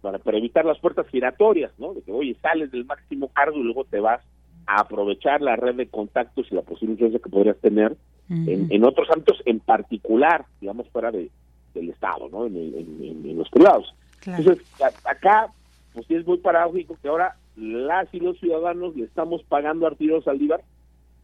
Para, para, evitar las puertas giratorias, ¿no? De que, oye, sales del máximo cargo y luego te vas a aprovechar la red de contactos y la posible influencia que podrías tener en, otros ámbitos, en particular, digamos, fuera de, del Estado, ¿no? En, los privados. Entonces, acá, pues sí es muy paradójico que ahora las y los ciudadanos le estamos pagando a Arturo Saldívar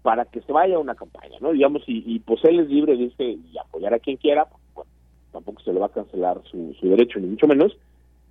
para que se vaya una campaña, ¿no? Digamos, y, y pues él es libre de irse y apoyar a quien quiera, pues, bueno, tampoco se le va a cancelar su, su derecho, ni mucho menos,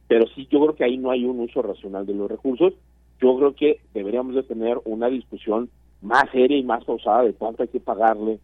pero sí yo creo que ahí no hay un uso racional de los recursos, yo creo que deberíamos de tener una discusión más seria y más pausada de cuánto hay que pagarle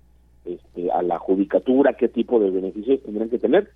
este, a la judicatura, qué tipo de beneficios tendrían que tener,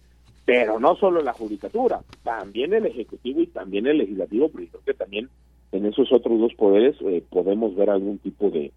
pero no solo la judicatura, también el Ejecutivo y también el Legislativo, porque creo que también en esos otros dos poderes eh, podemos ver algún tipo de,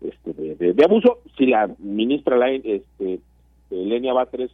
este, de, abuso. Si la ministra este, Elenia Batres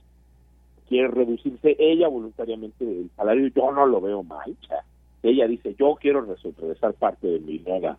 quiere reducirse ella voluntariamente el salario, yo no lo veo mal. O ella dice, yo quiero regresar parte de mi droga.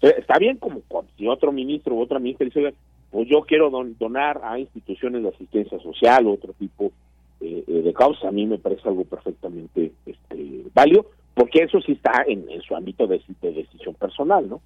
está bien como si otro ministro u otra ministra dice, pues yo quiero donar a instituciones de asistencia social o otro tipo eh, eh, de causa, a mí me parece algo perfectamente este, válido, porque eso sí está en, su ámbito de, decisión personal, ¿no?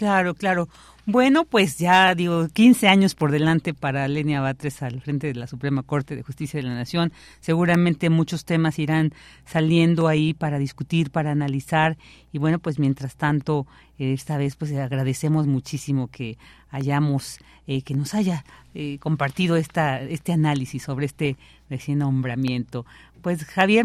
Claro, claro. Bueno, pues ya digo, 15 años por delante para Lenia Batres al frente de la Suprema Corte de Justicia de la Nación. Seguramente muchos temas irán saliendo ahí para discutir, para analizar. Y bueno, pues mientras tanto, esta vez pues agradecemos muchísimo que hayamos, eh, que nos haya eh, compartido esta, este análisis sobre este recién nombramiento. Pues Javier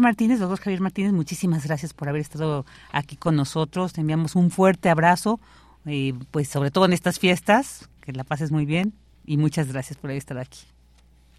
Martínez, doctor Javier Martínez, muchísimas gracias por haber estado aquí con nosotros. Te enviamos un fuerte abrazo y pues sobre todo en estas fiestas, que la pases muy bien y muchas gracias por estar aquí.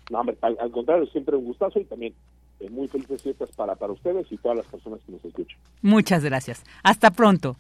No, hombre, al, contrario, siempre un gustazo y también eh, muy felices fiestas para, para ustedes y todas las personas que nos escuchan. Muchas gracias. Hasta pronto.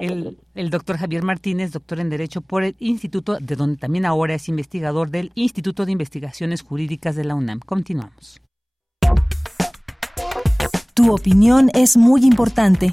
el, el, doctor Javier Martínez, doctor en Derecho por el Instituto, de donde también ahora es investigador del Instituto de Investigaciones Jurídicas de la UNAM. Continuamos. Tu opinión es muy importante.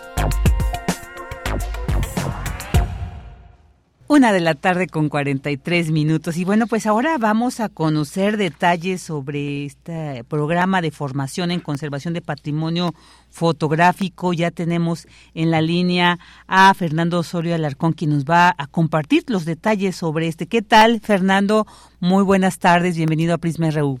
Una de la tarde con 43 minutos. Y bueno, pues ahora vamos a conocer detalles sobre este programa de formación en conservación de patrimonio fotográfico. Ya tenemos en la línea a Fernando Osorio Alarcón, quien nos va a compartir los detalles sobre este. ¿Qué tal, Fernando? Muy buenas tardes, bienvenido a Prisma RU.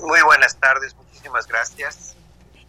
Muy buenas tardes, muchísimas gracias.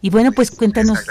Y bueno, pues cuéntanos.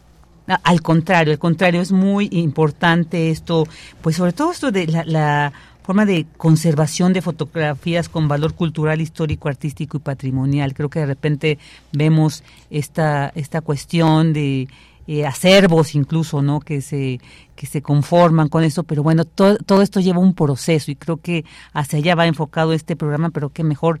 Al contrario, al contrario, es muy importante esto, pues sobre todo esto de la, forma de conservación de fotografías con valor cultural, histórico, artístico y patrimonial. Creo que de repente vemos esta, esta cuestión de eh, acervos incluso, ¿no? Que se, que se conforman con esto, pero bueno, todo esto lleva un proceso y creo que hacia allá va enfocado este programa, pero que mejor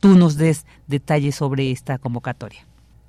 tú nos des detalles sobre esta convocatoria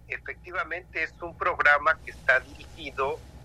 efectivamente es un programa que está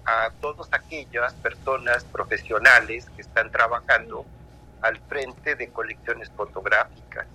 a todas aquellas personas profesionales que están trabajando al frente de colecciones fotográficas,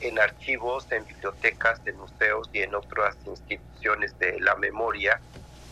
en archivos, en bibliotecas, en museos y en otras instituciones de la memoria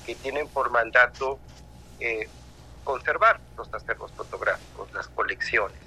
que tienen por mandato eh, conservar los acervos fotográficos, las colecciones.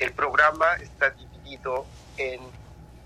El programa está dividido en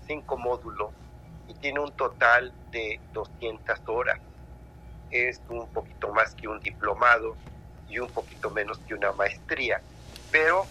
cinco módulos y tiene un total de 200 horas. Es un poquito más que un diplomado y un poquito menos que una maestría. Pero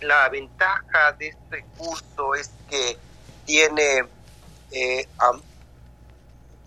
la ventaja de este curso es que tiene eh,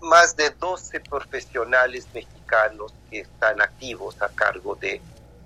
más de 12 profesionales mexicanos que están activos a cargo de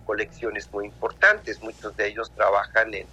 colecciones muy importantes. Muchos de ellos trabajan en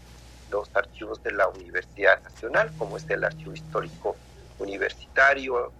los archivos de la Universidad Nacional, como es el Archivo Histórico universitario,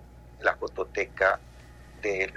la fototeca eh,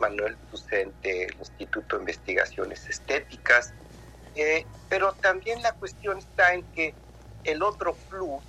Manuel Ducente, el Instituto de Investigaciones Estéticas, eh, pero también la cuestión está en que el otro plus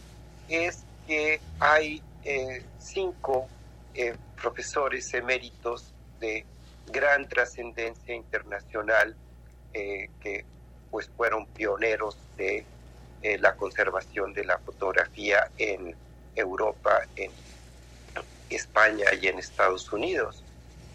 es que hay eh, cinco profesores eméritos de gran trascendencia internacional que pues fueron pioneros de la conservación de la fotografía en Europa, en España y en Estados Unidos.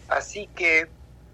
Así que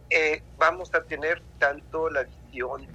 eh, vamos a tener tanto la visión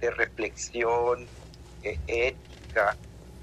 de reflexión eh, ética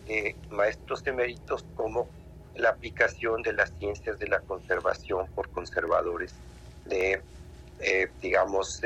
de maestros eméritos como la aplicación de las ciencias de la conservación por conservadores de, eh, digamos,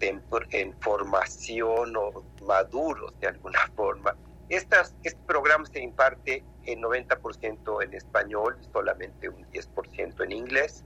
en formación o maduros de alguna forma. Estas, este programa se imparte en 90% en español, solamente un 10% en inglés.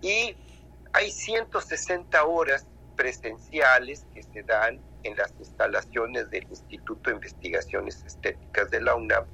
Y hay 160 horas presenciales que se dan en las instalaciones del Instituto de Investigaciones Estéticas de la UNAM,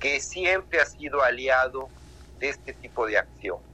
que siempre ha sido aliado de este tipo de acciones.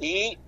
Y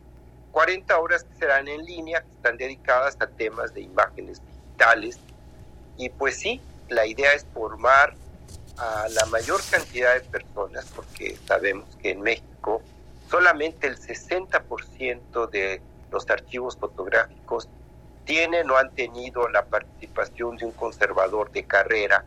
40 horas serán en línea, que están dedicadas a temas de imágenes digitales. Y pues sí, la idea es formar a la mayor cantidad de personas, porque sabemos que en México solamente el 60% de los archivos fotográficos tienen o han tenido la participación de un conservador de carrera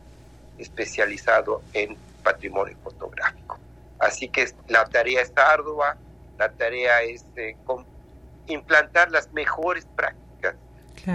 especializado en patrimonio fotográfico. Así que la tarea es ardua, la tarea es eh, implantar las mejores prácticas,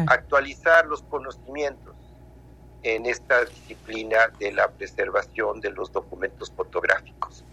actualizar los conocimientos en esta disciplina de la preservación de los documentos fotográficos.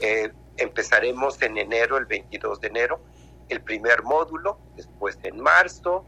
Eh, empezaremos en enero, el 22 de enero, el primer módulo, después en marzo,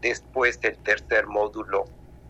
después el tercer módulo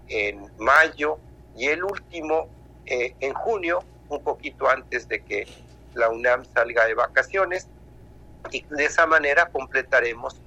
en mayo y el último eh, en junio, un poquito antes de que la UNAM salga de vacaciones y de esa manera completaremos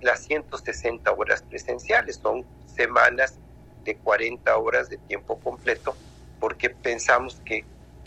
las 160 horas presenciales. Son semanas de 40 horas de tiempo completo, porque pensamos que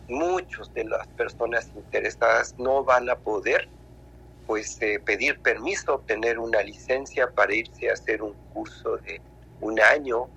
muchos de las personas interesadas no van a poder pues eh, pedir permiso, obtener una licencia para irse a hacer un curso de un año.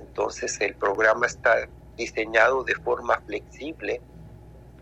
Entonces el programa está diseñado de forma flexible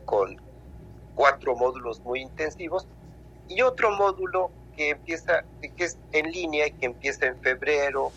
con cuatro módulos muy intensivos y otro módulo que empieza que es en línea y que empieza en febrero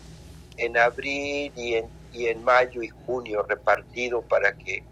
en abril y en, y en mayo y junio repartido para que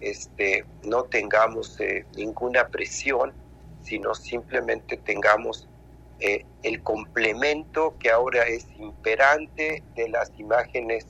este, no tengamos eh, ninguna presión, sino simplemente tengamos eh, el complemento que ahora es imperante de las imágenes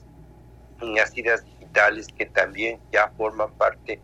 unas ideas digitales que también ya forman parte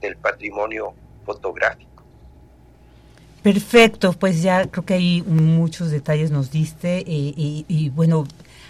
del patrimonio fotográfico. Perfecto, pues ya creo que hay muchos detalles nos diste eh, y, bueno,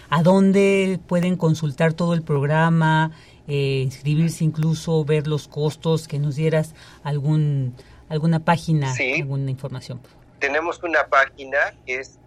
¿a dónde pueden consultar todo el programa, eh, inscribirse incluso, ver los costos, que nos dieras algún alguna página, alguna información? Tenemos una página que es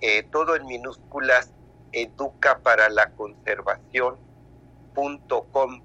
eh, todo en minúsculas educa para la conservación.com.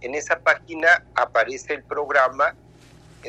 En esa página aparece el programa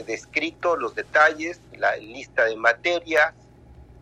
descrito los detalles, la lista de materias,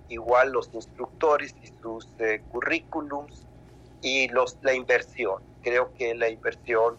igual los instructores y sus eh, currículums y los, la inversión. Creo que la inversión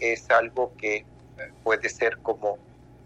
es algo que eh, puede ser como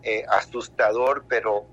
eh, asustador, pero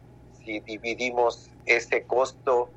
si dividimos ese costo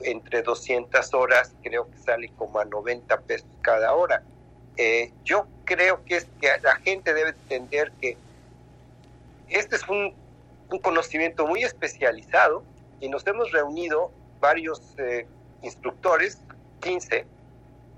entre 200 horas, creo que sale como a 90 pesos cada hora. yo creo que, es que la gente debe entender que este es un, conocimiento muy especializado y nos hemos reunido varios eh, instructores, 15,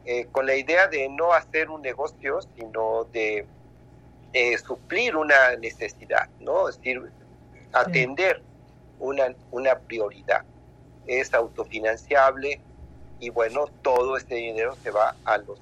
eh, con la idea de no hacer un negocio, sino de eh, suplir una necesidad, ¿no? Es decir, atender una, una prioridad. Es autofinanciable y bueno, todo este dinero se va a los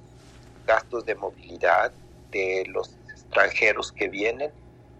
gastos de movilidad de los extranjeros que vienen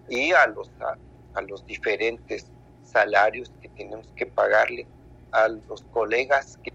y a los, a, los diferentes salarios tenemos que pagarle a los colegas que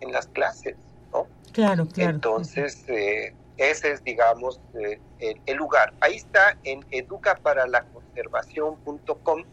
en las clases, ¿no? Claro, claro. Entonces, eh, ese es, digamos, eh, el, lugar. Ahí está en educaparalaconservación.com.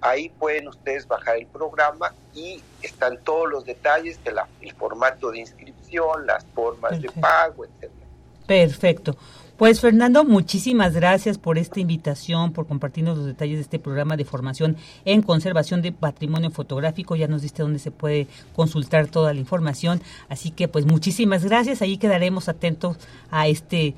Ahí pueden ustedes bajar el programa y están todos los detalles del el formato de inscripción, las formas de pago, etcétera. Perfecto. Pues Fernando, muchísimas gracias por esta invitación, por compartirnos los detalles de este programa de formación en conservación de patrimonio fotográfico. Ya nos diste dónde se puede consultar toda la información. Así que pues muchísimas gracias. Ahí quedaremos atentos a este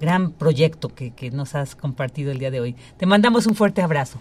gran proyecto que, nos has compartido el día de hoy. Te mandamos un fuerte abrazo.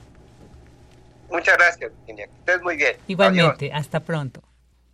Muchas gracias, Virginia. Que estés muy bien. Igualmente, hasta pronto.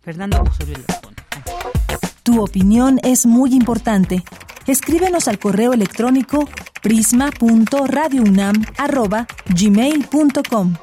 Fernando Tu opinión es muy importante escríbenos al correo electrónico prisma.radiounam@gmail.com.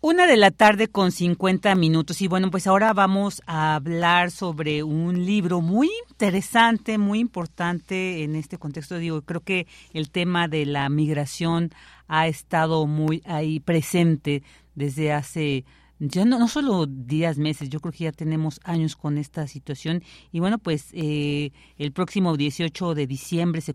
Una de la tarde con 50 minutos y bueno, pues ahora vamos a hablar sobre un libro muy interesante, muy importante en este contexto. Digo, creo que el tema de la migración ha estado muy ahí presente desde hace ya no, solo días, meses, yo creo que ya tenemos años con esta situación. Y bueno, pues eh, el próximo 18 de diciembre se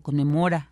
conmemora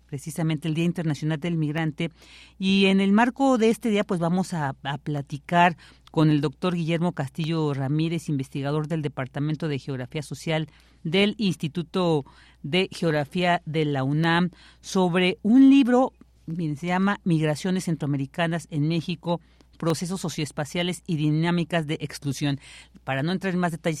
precisamente el Día Internacional del Migrante. Y en el marco de este día, pues vamos a, a, platicar con el doctor Guillermo Castillo Ramírez, investigador del Departamento de Geografía Social del Instituto de Geografía de la UNAM, sobre un libro, se llama Migraciones Centroamericanas en México, procesos socioespaciales y dinámicas de exclusión. Para no entrar en más detalles,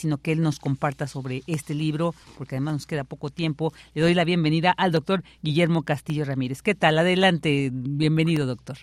sino que él nos comparta sobre este libro, porque además nos queda poco tiempo, le doy la bienvenida al doctor Guillermo Castillo Ramírez. ¿Qué tal? Adelante, bienvenido, doctor.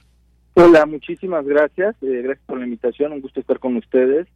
Hola, muchísimas gracias. Eh, gracias por la invitación, un gusto estar con ustedes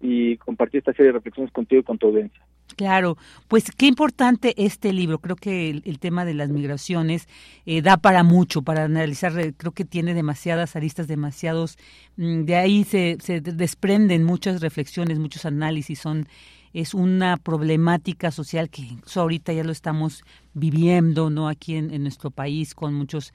y compartir esta serie de reflexiones contigo y con tu audiencia. Claro, pues qué importante este libro. Creo que el, tema de las migraciones eh, da para mucho, para analizar. Eh, creo que tiene demasiadas aristas, demasiados. Mm, de ahí se, se desprenden muchas reflexiones, muchos análisis. Son es una problemática social que ahorita ya lo estamos viviendo, no aquí en, en nuestro país con muchos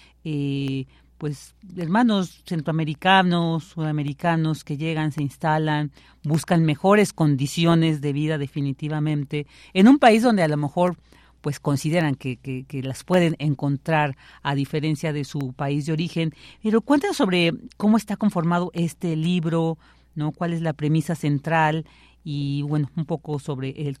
eh, pues hermanos centroamericanos, sudamericanos que llegan, se instalan, buscan mejores condiciones de vida definitivamente, en un país donde a lo mejor pues consideran que, que, las pueden encontrar a diferencia de su país de origen. Pero cuéntanos sobre cómo está conformado este libro, ¿no? cuál es la premisa central y bueno, un poco sobre el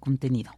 contenido.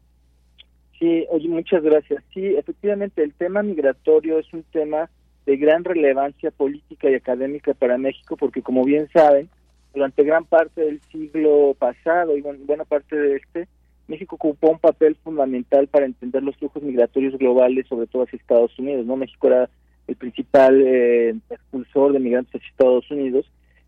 Sí, oye, muchas gracias. Sí, efectivamente, el tema migratorio es un tema de gran relevancia política y académica para México, porque como bien saben, durante gran parte del siglo pasado y buena parte de este, México ocupó un papel fundamental para entender los flujos migratorios globales, sobre todo hacia Estados Unidos. no México era el principal eh, expulsor de migrantes hacia Estados Unidos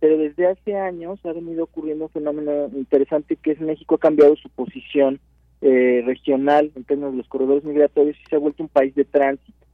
pero desde hace años ha venido ocurriendo un fenómeno interesante que es México ha cambiado su posición eh, regional en términos de los corredores migratorios y se ha vuelto un país de tránsito.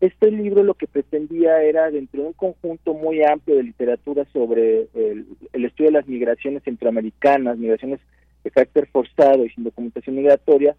Este libro lo que pretendía era, dentro de un conjunto muy amplio de literatura sobre el, estudio de las migraciones centroamericanas, migraciones de carácter forzado y sin documentación migratoria,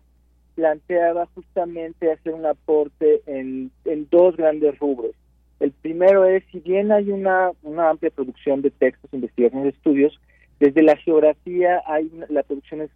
planteaba justamente hacer un aporte en, dos grandes rubros. El primero es, si bien hay una, una amplia producción de textos, investigaciones, estudios, desde la geografía hay la producción es,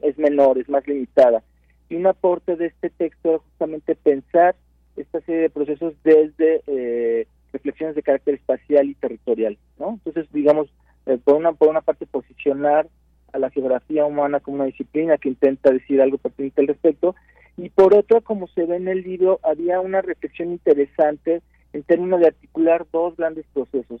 es menor, es más limitada. Y un aporte de este texto era justamente pensar esta serie de procesos desde eh, reflexiones de carácter espacial y territorial, ¿no? Entonces, digamos, eh, por una por una parte posicionar a la geografía humana como una disciplina que intenta decir algo pertinente al respecto y por otra, como se ve en el libro, había una reflexión interesante en términos de articular dos grandes procesos.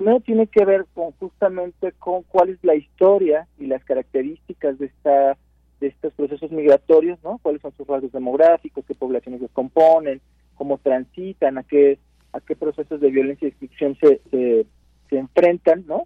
Uno tiene que ver con justamente con cuál es la historia y las características de esta de estos procesos migratorios, ¿no? Cuáles son sus rasgos demográficos, qué poblaciones los componen, cómo transitan, a qué a qué procesos de violencia y exclusión se, se, enfrentan, ¿no?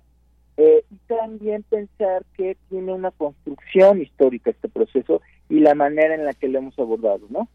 Eh, y también pensar que tiene una construcción histórica este proceso y la manera en la que lo hemos abordado, ¿no?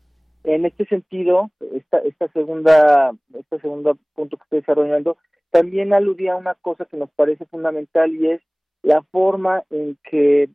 En este sentido, esta, esta segunda, este segundo punto que estoy desarrollando también aludía a una cosa que nos parece fundamental y es la forma en que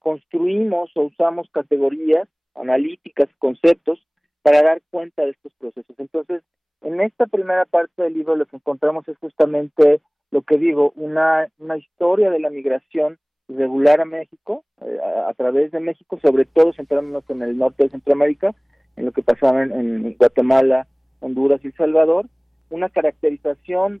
construimos o usamos categorías analíticas, conceptos, para dar cuenta de estos procesos. Entonces, en esta primera parte del libro lo que encontramos es justamente lo que digo, una, una historia de la migración regular a México, eh, a, través de México, sobre todo centrándonos en el norte de Centroamérica, en lo que pasaba en, Guatemala, Honduras y El Salvador, una caracterización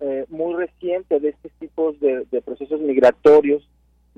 eh, muy reciente de estos tipos de, procesos migratorios,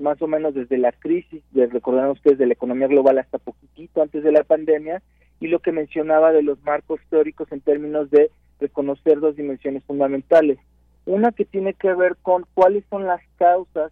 más o menos desde la crisis, de, recordarán ustedes, de la economía global hasta poquitito antes de la pandemia, y lo que mencionaba de los marcos teóricos en términos de reconocer dos dimensiones fundamentales. Una que tiene que ver con cuáles son las causas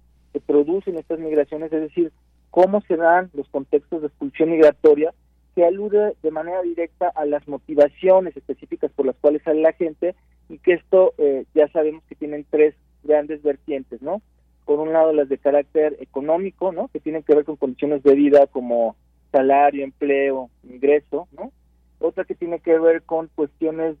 que producen estas migraciones, es decir, cómo se dan los contextos de expulsión migratoria que alude de manera directa a las motivaciones específicas por las cuales sale la gente y que esto eh, ya sabemos que tienen tres grandes vertientes, ¿no? Por un lado las de carácter económico, ¿no? Que tienen que ver con condiciones de vida como salario, empleo, ingreso, ¿no? Otra que tiene que ver con cuestiones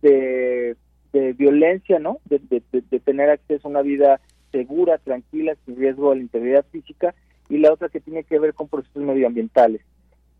de, de violencia, ¿no? De, tener acceso a una vida segura, tranquila, sin riesgo a la integridad física, y la otra que tiene que ver con procesos medioambientales.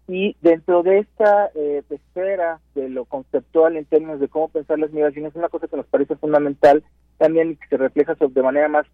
Y dentro de esta eh, esfera de lo conceptual en términos de cómo pensar las migraciones, una cosa que nos parece fundamental también y que se refleja de manera más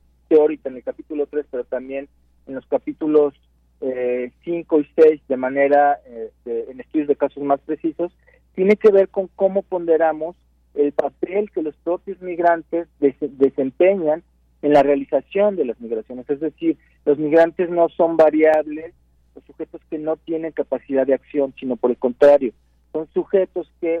teórica en el capítulo 3, pero también en los capítulos 5 eh, y 6 de manera, eh, en estudios de casos más precisos, tiene que ver con cómo ponderamos el papel que los propios migrantes desempeñan en la realización de las migraciones. Es decir, los migrantes no son variables los sujetos que no tienen capacidad de acción, sino por el contrario, son sujetos que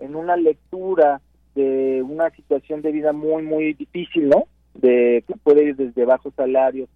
en una lectura de una situación de vida muy, muy difícil, ¿no? De que puede ir desde bajos salarios,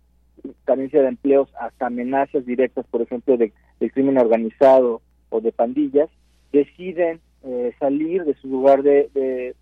carencia de empleos, hasta amenazas directas, por ejemplo, de, del crimen organizado o de pandillas, deciden eh, salir de su lugar de, de,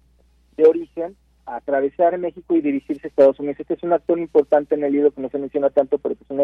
de origen atravesar México y dirigirse a Estados Unidos. Este es un actor importante en el libro que no se menciona tanto, pero que es un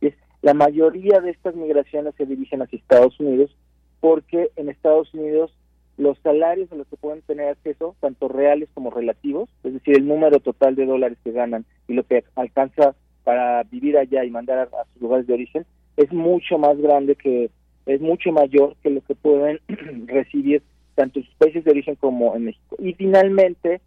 es, la mayoría de estas migraciones se dirigen hacia Estados Unidos porque en Estados Unidos los salarios a los que pueden tener acceso, tanto reales como relativos, es decir, el número total de dólares que ganan y lo que alcanza para vivir allá y mandar a, sus lugares de origen, es mucho más grande que, es mucho mayor que lo que pueden recibir tanto en sus países de origen como en México. Y finalmente,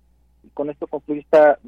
con esto concluye esta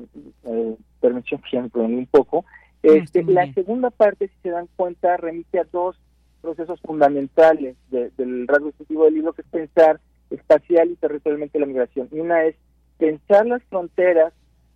eh, intervención que ya me un poco. Este, la segunda parte, si se dan cuenta, remite a dos procesos fundamentales del rasgo distintivo del libro, que es pensar espacial y territorialmente la migración. Y una es pensar las fronteras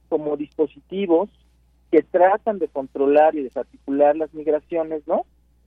como dispositivos que tratan de controlar y desarticular las migraciones, ¿no?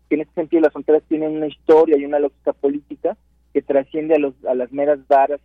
Que en ese sentido las fronteras tienen una historia y una lógica política que trasciende a, los, a las meras barras,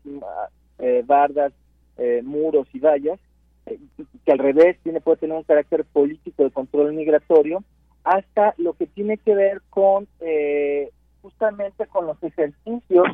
eh, bardas eh, muros y vallas, eh, que al revés tiene puede tener un carácter político de control migratorio, hasta lo que tiene que ver con eh, justamente con los ejercicios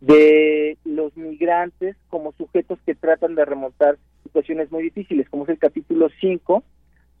de los migrantes como sujetos que tratan de remontar situaciones muy difíciles, como es el capítulo 5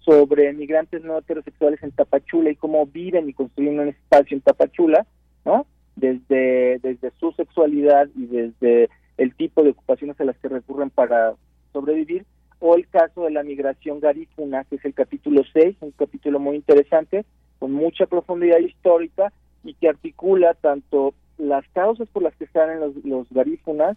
sobre migrantes no heterosexuales en Tapachula y cómo viven y construyen un espacio en Tapachula, ¿no? Desde, desde su sexualidad y desde el tipo de ocupaciones a las que recurren para sobrevivir, o el caso de la migración garífuna, que es el capítulo 6, un capítulo muy interesante, con mucha profundidad histórica y que articula tanto las causas por las que salen los, los garífunas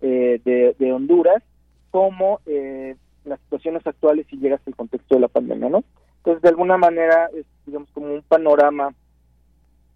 eh, de, Honduras como eh, las situaciones actuales y llega hasta el contexto de la pandemia, ¿no? Entonces, de alguna manera, es, digamos, como un panorama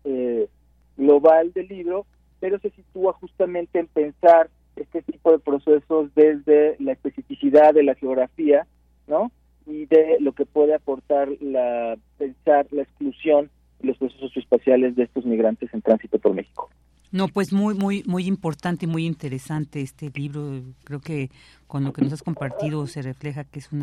eh, global del libro, pero se sitúa justamente en pensar este tipo de procesos desde la especificidad de la geografía, ¿no? Y de lo que puede aportar la pensar la exclusión y los procesos espaciales de estos migrantes en tránsito por México. No, pues muy, muy, muy importante y muy interesante este libro. Creo que con lo que nos has compartido se refleja que es un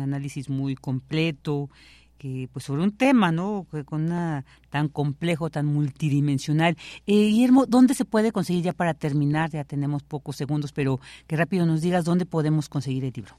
análisis muy completo, que pues sobre un tema, ¿no? Con una tan complejo, tan multidimensional. Eh, Guillermo, ¿dónde se puede conseguir ya para terminar? Ya tenemos pocos segundos, pero que rápido nos digas dónde podemos conseguir el libro.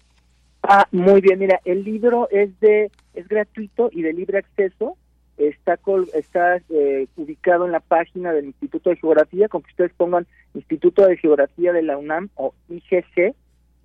Ah, muy bien. Mira, el libro es de es gratuito y de libre acceso está está eh, ubicado en la página del Instituto de Geografía, con que ustedes pongan Instituto de Geografía de la UNAM o IGC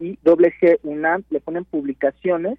y UNAM, le ponen publicaciones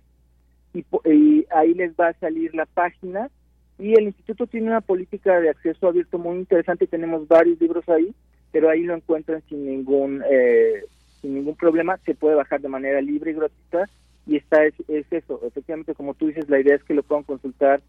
y, y, ahí les va a salir la página. Y el instituto tiene una política de acceso abierto muy interesante, tenemos varios libros ahí, pero ahí lo encuentran sin ningún eh, sin ningún problema, se puede bajar de manera libre y gratuita y está es, es eso, efectivamente como tú dices, la idea es que lo puedan consultar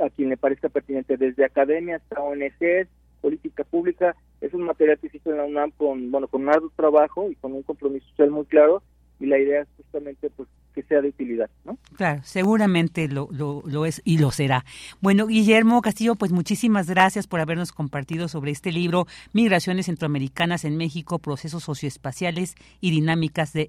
a quien le parezca pertinente, desde academia hasta ONG, política pública, es un material que se hizo en la UNAM con, bueno, con un arduo trabajo y con un compromiso social muy claro, y la idea es justamente pues que sea de utilidad, ¿no? Claro, seguramente lo, lo, lo, es y lo será. Bueno, Guillermo Castillo, pues muchísimas gracias por habernos compartido sobre este libro, Migraciones Centroamericanas en México, Procesos Socioespaciales y Dinámicas de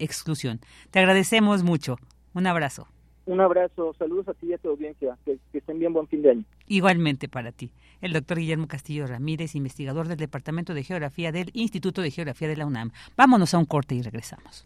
Exclusión. Te agradecemos mucho. Un abrazo. Un abrazo, saludos a ti y a tu audiencia, que, estén bien, buen fin de año. Igualmente para ti. El doctor Guillermo Castillo Ramírez, investigador del Departamento de Geografía del Instituto de Geografía de la UNAM. Vámonos a un corte y regresamos.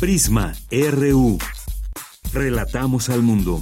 Prisma RU. Relatamos al mundo.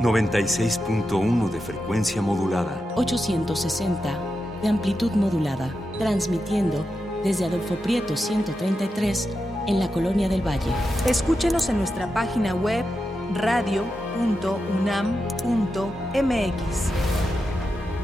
96.1 de frecuencia modulada. 860 de amplitud modulada. Transmitiendo desde Adolfo Prieto 133 en la Colonia del Valle. Escúchenos en nuestra página web radio.unam.mx.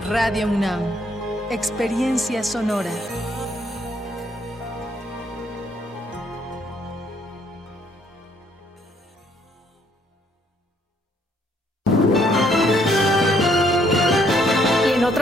Radio UNAM, experiencia sonora.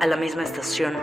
a la misma estación,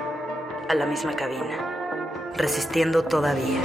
a la misma cabina, resistiendo todavía.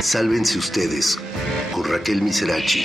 Sálvense ustedes con Raquel Miserachi.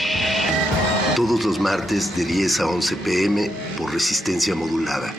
Todos los martes de 10 a 11 pm por resistencia modulada.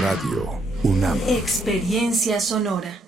Radio UNAM. Experiencia sonora.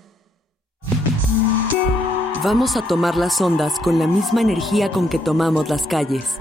Vamos a tomar las ondas con la misma energía con que tomamos las calles.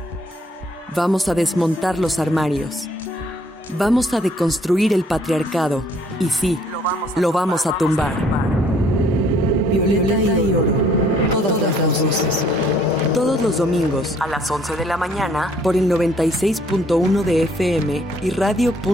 Vamos a desmontar los armarios. Vamos a deconstruir el patriarcado. Y sí, lo vamos a tumbar. Violeta y oro. Todas las voces. Todos los domingos a las 11 de la mañana por el 96.1 de FM y radio.unam.mx.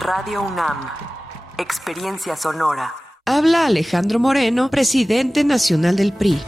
Radio UNAM. Experiencia sonora. Habla Alejandro Moreno, presidente nacional del PRI.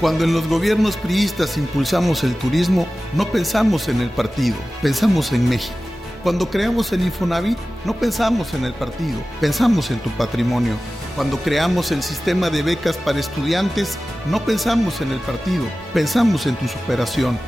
Cuando en los gobiernos priistas impulsamos el turismo, no pensamos en el partido, pensamos en México. Cuando creamos el Infonavit, no pensamos en el partido, pensamos en tu patrimonio. Cuando creamos el sistema de becas para estudiantes, no pensamos en el partido, pensamos en tu superación.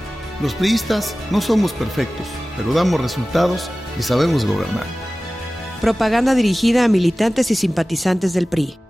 Los priistas no somos perfectos, pero damos resultados y sabemos gobernar. Propaganda dirigida a militantes y simpatizantes del PRI.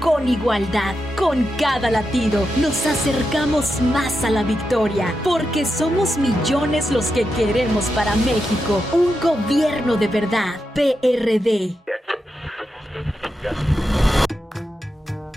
con igualdad. Con cada latido nos acercamos más a la victoria, porque somos millones los que queremos para México un gobierno de verdad. PRD.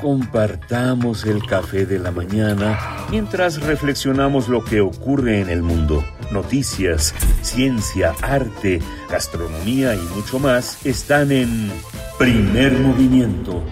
Compartamos el café de la mañana mientras reflexionamos lo que ocurre en el mundo. Noticias, ciencia, arte, gastronomía y mucho más están en Primer Movimiento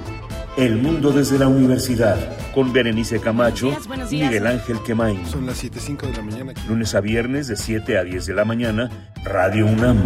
el mundo desde la universidad con Berenice Camacho y Miguel Ángel Quemain. Son las 7.05 de la mañana. Lunes a viernes de 7 a 10 de la mañana, Radio UNAM.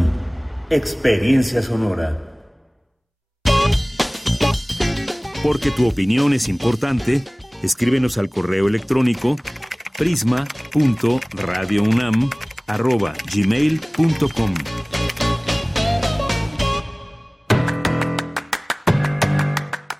Experiencia sonora. Porque tu opinión es importante, escríbenos al correo electrónico prisma.radiounam@gmail.com.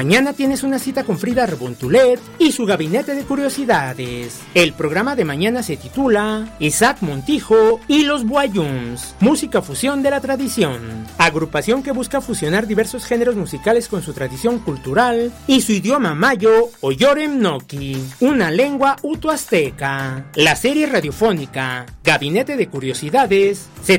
Mañana tienes una cita con Frida Rebontulet y su gabinete de curiosidades. El programa de mañana se titula Isaac Montijo y los Boyums, música fusión de la tradición. Agrupación que busca fusionar diversos géneros musicales con su tradición cultural y su idioma mayo o Yorem Noki, una lengua utoazteca. La serie radiofónica Gabinete de Curiosidades se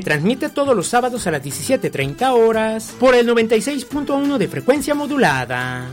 transmite todos los sábados a las 17.30 horas por el 96.1 de frecuencia modulada.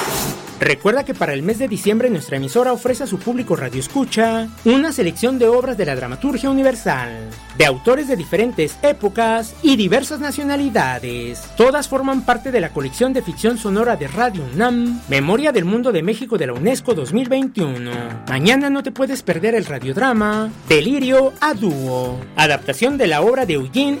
Recuerda que para el mes de diciembre nuestra emisora ofrece a su público Radio Escucha una selección de obras de la dramaturgia universal, de autores de diferentes épocas y diversas nacionalidades. Todas forman parte de la colección de ficción sonora de Radio UNAM, Memoria del Mundo de México de la UNESCO 2021. Mañana no te puedes perder el radiodrama Delirio a Dúo, adaptación de la obra de Eugene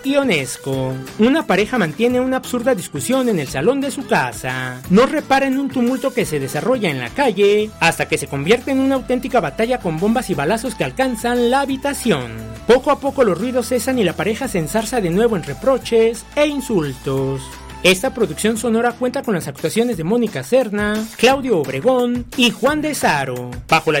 Ionesco. Una pareja mantiene una absurda discusión en el salón de su casa. No reparen un tumulto que se desarrolla en la calle hasta que se convierte en una auténtica batalla con bombas y balazos que alcanzan la habitación. Poco a poco los ruidos cesan y la pareja se ensarza de nuevo en reproches e insultos. Esta producción sonora cuenta con las actuaciones de Mónica Serna, Claudio Obregón y Juan de Saro, bajo la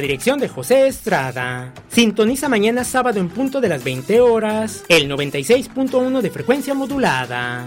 dirección de José Estrada. Sintoniza mañana sábado en punto de las 20 horas, el 96.1 de frecuencia modulada.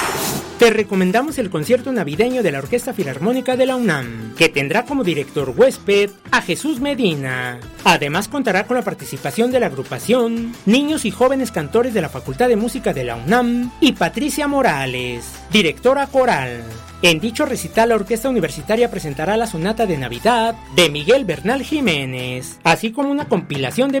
Te recomendamos el concierto navideño de la Orquesta Filarmónica de la UNAM, que tendrá como director huésped a Jesús Medina. Además contará con la participación de la agrupación Niños y Jóvenes Cantores de la Facultad de Música de la UNAM y Patricia Morales, directora coral. En dicho recital, la Orquesta Universitaria presentará la Sonata de Navidad de Miguel Bernal Jiménez, así como una compilación de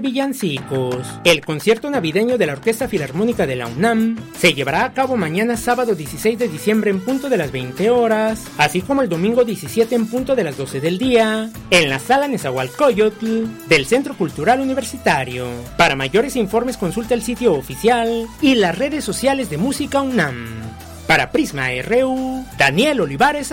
villancicos. El concierto navideño de la Orquesta Filarmónica de la UNAM se llevará a cabo mañana sábado 16 de diciembre en punto de las 20 horas, así como el domingo 17 en punto de las 12 del día, en la sala Nezahualcóyotl del Centro Cultural Universitario. Para mayores informes consulta el sitio oficial y las redes sociales de Música UNAM. Para Prisma RU, Daniel Olivares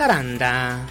Aranda.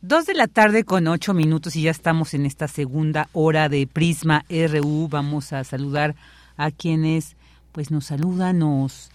Dos de la tarde con ocho minutos y ya estamos en esta segunda hora de Prisma RU. Vamos a saludar a quienes pues nos saludan, nos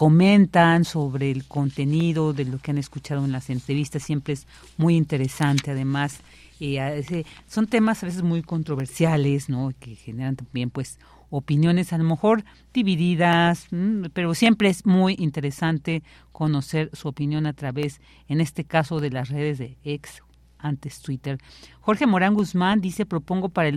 comentan sobre el contenido de lo que han escuchado en las entrevistas. Siempre es muy interesante, además. Eh, son temas a veces muy controversiales, ¿no? Que generan también, pues, opiniones a lo mejor divididas, pero siempre es muy interesante conocer su opinión a través, en este caso, de las redes de ex antes Twitter. Jorge Morán Guzmán dice, propongo para el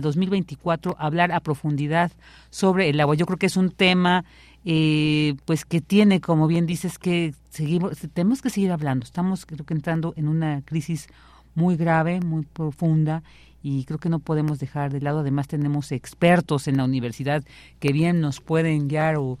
2024 hablar a profundidad sobre el agua. Yo creo que es un tema eh, pues que tiene, como bien dices, que seguimos, tenemos que seguir hablando. Estamos creo que entrando en una crisis muy grave, muy profunda y creo que no podemos dejar de lado. Además tenemos expertos en la universidad que bien nos pueden guiar o,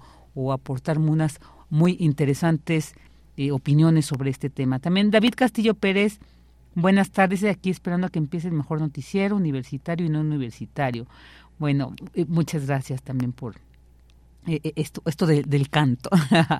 aportar unas muy interesantes eh, opiniones sobre este tema. También David Castillo Pérez, buenas tardes, aquí esperando a que empiece el mejor noticiero universitario y no universitario. Bueno, eh, muchas gracias también por, eh, eh, esto, esto del canto.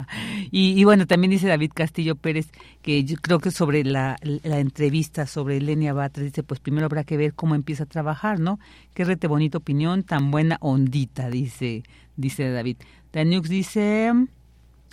y, bueno, también dice David Castillo Pérez que yo creo que sobre la, entrevista sobre Lenia Batres, dice, pues primero habrá que ver cómo empieza a trabajar, ¿no? Qué rete bonita opinión, tan buena ondita, dice, dice David. Daniux dice,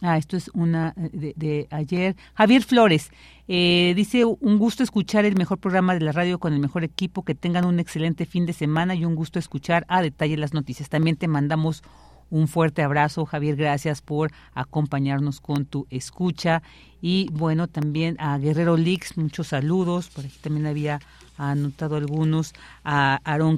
ah, esto es una eh, de, ayer. Javier Flores dice, un gusto escuchar el mejor programa de la radio con el mejor equipo, que tengan un excelente fin de semana y un gusto escuchar a detalle las noticias. También te mandamos un fuerte abrazo, Javier, gracias por acompañarnos con tu escucha. Y bueno, también a Guerrero Lix, muchos saludos, por aquí también había anotado algunos, a Aarón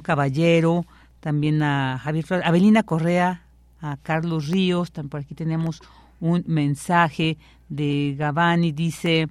Caballero, también a Javier a Belina Correa, a Carlos Ríos, por aquí tenemos un mensaje de Gabani, dice...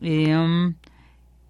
Eh,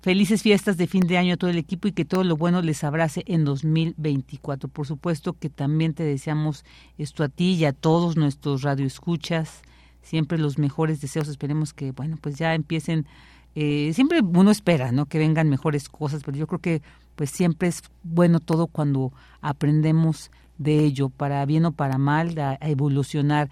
Felices fiestas de fin de año a todo el equipo y que todo lo bueno les abrace en 2024. Por supuesto que también te deseamos esto a ti y a todos nuestros radioescuchas. Siempre los mejores deseos. Esperemos que, bueno, pues ya empiecen. Eh, siempre uno espera, ¿no? Que vengan mejores cosas, pero yo creo que, pues siempre es bueno todo cuando aprendemos de ello, para bien o para mal, a evolucionar.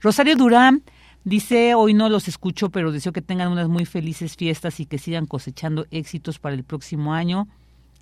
Rosario Durán Dice, hoy no los escucho, pero deseo que tengan unas muy felices fiestas y que sigan cosechando éxitos para el próximo año.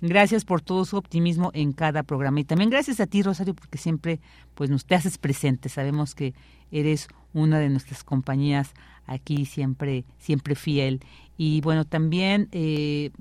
Gracias por todo su optimismo en cada programa. Y también gracias a ti, Rosario, porque siempre pues, nos te haces presente. Sabemos que eres una de nuestras compañías aquí, siempre, siempre fiel. Y bueno, también eh,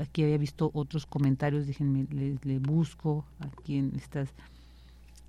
aquí había visto otros comentarios, déjenme, le busco aquí en estas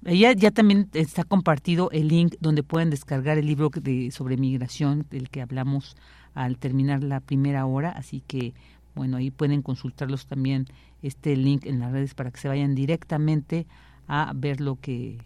ya, ya también está compartido el link donde pueden descargar el libro de, sobre migración del que hablamos al terminar la primera hora, así que bueno, ahí pueden consultarlos también este link en las redes para que se vayan directamente a ver lo que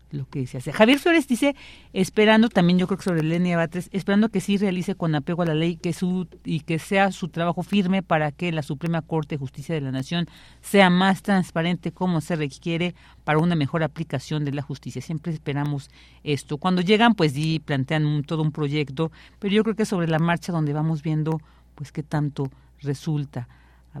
lo que se hace. Javier Flores dice, esperando también yo creo que sobre Lenia Batres, esperando que sí realice con apego a la ley que su y que sea su trabajo firme para que la Suprema Corte de Justicia de la Nación sea más transparente como se requiere para una mejor aplicación de la justicia. Siempre esperamos esto. Cuando llegan, pues sí plantean todo un proyecto, pero yo creo que sobre la marcha donde vamos viendo pues qué tanto resulta. A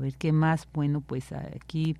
ver qué más. Bueno, pues aquí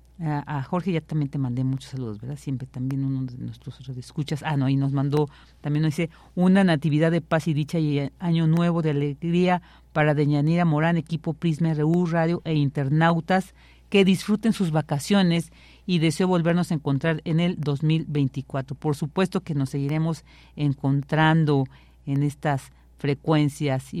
a, Jorge ya también te mandé muchos saludos, ¿verdad? Siempre también uno de nuestros escuchas. Ah, no, y nos mandó, también nos dice, una natividad de paz y dicha y año nuevo de alegría para Deñanira Morán, equipo Prisma RU, Radio e internautas, que disfruten sus vacaciones y deseo volvernos a encontrar en el 2024. Por supuesto que nos seguiremos encontrando en estas frecuencias. Y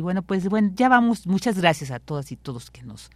bueno, pues bueno, ya vamos. Muchas gracias a todas y todos que nos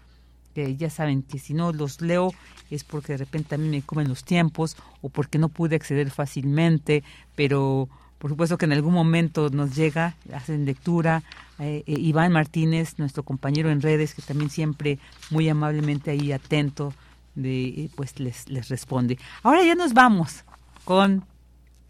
ya saben que si no los leo es porque de repente a mí me comen los tiempos o porque no pude acceder fácilmente, pero por supuesto que en algún momento nos llega, hacen lectura. Eh, eh, Iván Martínez, nuestro compañero en redes, que también siempre muy amablemente ahí atento, de, eh, pues les, les responde. Ahora ya nos vamos con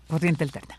Corriente Alterna.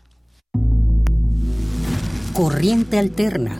Corriente Alterna,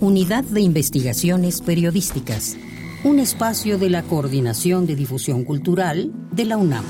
Unidad de Investigaciones Periodísticas un espacio de la Coordinación de Difusión Cultural de la UNAM.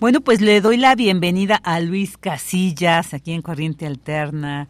Bueno, pues le doy la bienvenida a Luis Casillas, aquí en Corriente Alterna,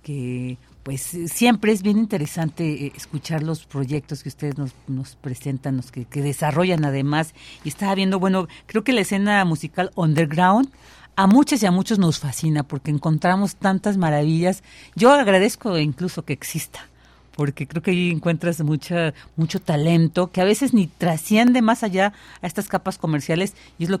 que pues siempre es bien interesante eh, escuchar los proyectos que ustedes nos, presentan, los que, que, desarrollan además. Y estaba viendo, bueno, creo que la escena musical underground a muchas y a muchos nos fascina porque encontramos tantas maravillas. Yo agradezco incluso que exista porque creo que ahí encuentras mucha, mucho talento que a veces ni trasciende más allá a estas capas comerciales y es lo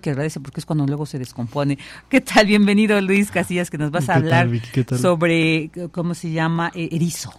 que agradece porque es cuando luego se descompone. ¿Qué tal? Bienvenido Luis Casillas, que nos vas a hablar sobre, ¿cómo se llama? Eh, Erizo.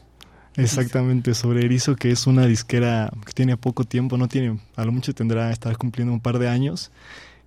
Exactamente, sobre Erizo, que es una disquera que tiene poco tiempo, no tiene, a lo mucho tendrá estar cumpliendo un par de años,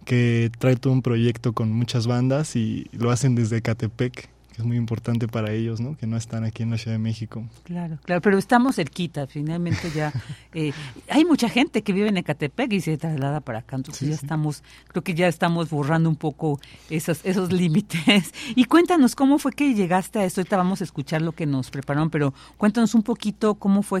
que trae todo un proyecto con muchas bandas y lo hacen desde Catepec, es muy importante para ellos, ¿no? Que no están aquí en la Ciudad de México. Claro, claro, pero estamos cerquita, finalmente ya. Eh, hay mucha gente que vive en Ecatepec y se traslada para acá, entonces ya estamos, creo que ya estamos borrando un poco esos, esos límites. Y cuéntanos, ¿cómo fue que llegaste a esto? Ahorita vamos a escuchar lo que nos prepararon, pero cuéntanos un poquito cómo fue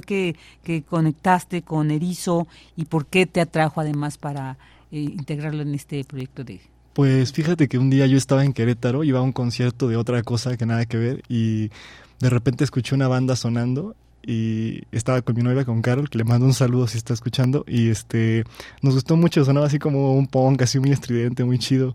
que, que conectaste con Erizo y por qué te atrajo además para eh, integrarlo en este proyecto de pues fíjate que un día yo estaba en Querétaro, iba a un concierto de otra cosa que nada que ver y de repente escuché una banda sonando y estaba con mi novia, con Carol, que le mando un saludo si está escuchando y este nos gustó mucho, sonaba así como un punk, así muy estridente, muy chido.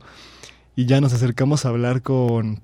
Y ya nos acercamos a hablar con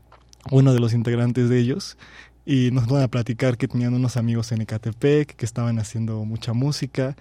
uno de los integrantes de ellos y nos van a platicar que tenían unos amigos en Ecatepec, que estaban haciendo mucha música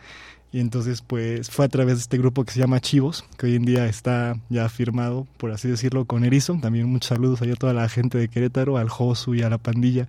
y entonces, pues fue a través de este grupo que se llama Chivos, que hoy en día está ya firmado, por así decirlo, con Erizo. También muchos saludos a toda la gente de Querétaro, al Josu y a la pandilla.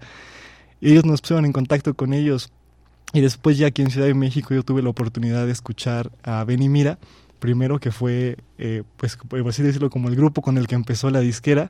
Ellos nos pusieron en contacto con ellos. Y después, ya aquí en Ciudad de México, yo tuve la oportunidad de escuchar a Benny Mira, primero que fue, eh, pues, por así decirlo, como el grupo con el que empezó la disquera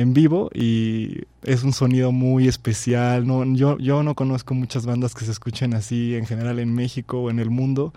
en vivo y es un sonido muy especial. No, yo, yo no conozco muchas bandas que se escuchen así en general en México o en el mundo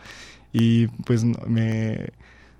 y pues me,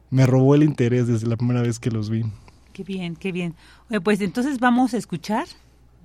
me robó el interés desde la primera vez que los vi. Qué bien, qué bien. pues entonces vamos a escuchar,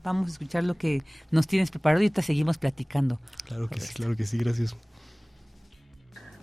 vamos a escuchar lo que nos tienes preparado y te seguimos platicando. Claro que sí, claro que sí, gracias.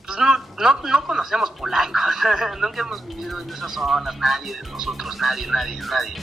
Pues no, no, no conocemos Polanco, nunca hemos vivido en esas zonas, nadie de nosotros, nadie, nadie, nadie.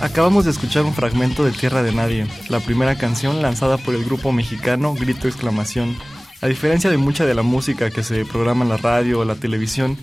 Acabamos de escuchar un fragmento de Tierra de Nadie, la primera canción lanzada por el grupo mexicano Grito Exclamación. A diferencia de mucha de la música que se programa en la radio o la televisión,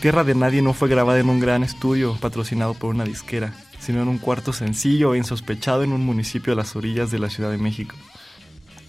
Tierra de Nadie no fue grabada en un gran estudio patrocinado por una disquera, sino en un cuarto sencillo e insospechado en un municipio a las orillas de la Ciudad de México.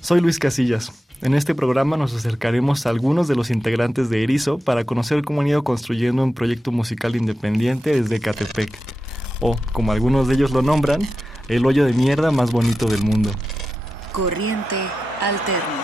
Soy Luis Casillas. En este programa nos acercaremos a algunos de los integrantes de Erizo para conocer cómo han ido construyendo un proyecto musical independiente desde Catepec o, como algunos de ellos lo nombran, el hoyo de mierda más bonito del mundo. Corriente Alterna.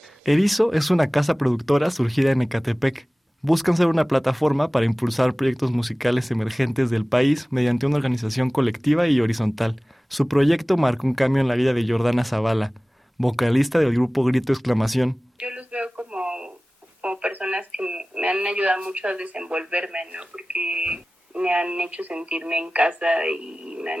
Erizo es una casa productora surgida en Ecatepec. Buscan ser una plataforma para impulsar proyectos musicales emergentes del país mediante una organización colectiva y horizontal. Su proyecto marca un cambio en la vida de Jordana Zavala, vocalista del grupo Grito Exclamación. Yo los veo como, como personas que me han ayudado mucho a desenvolverme, ¿no? Porque me han hecho sentirme en casa y me han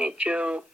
hecho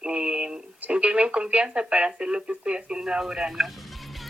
eh, sentirme en confianza para hacer lo que estoy haciendo ahora.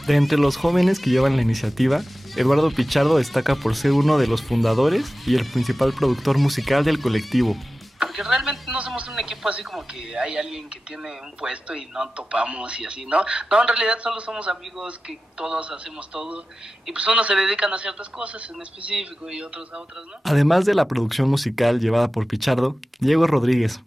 De entre los jóvenes que llevan la iniciativa, Eduardo Pichardo destaca por ser uno de los fundadores y el principal productor musical del colectivo, porque realmente no somos un equipo así como que hay alguien que tiene un puesto y no topamos y así, ¿no? No, en realidad solo somos amigos que todos hacemos todo y pues unos se dedican a ciertas cosas en específico y otros a otras, ¿no? Además de la producción musical llevada por Pichardo, Diego Rodríguez,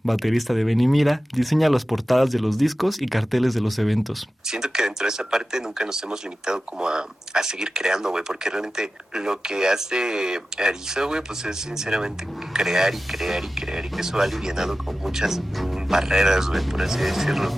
baterista de Benimira, diseña las portadas de los discos y carteles de los eventos. Siento que dentro de esa parte nunca nos hemos limitado como a, a seguir creando, güey, porque realmente lo que hace Arizo, güey, pues es sinceramente crear y crear y crear y que eso alivianado con muchas barreras, por así decirlo.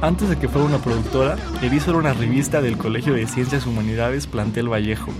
Antes de que fuera una productora, Erizo era una revista del Colegio de Ciencias Humanidades Plantel Vallejo.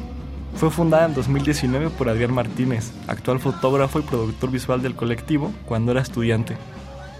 Fue fundada en 2019 por Adrián Martínez, actual fotógrafo y productor visual del colectivo, cuando era estudiante.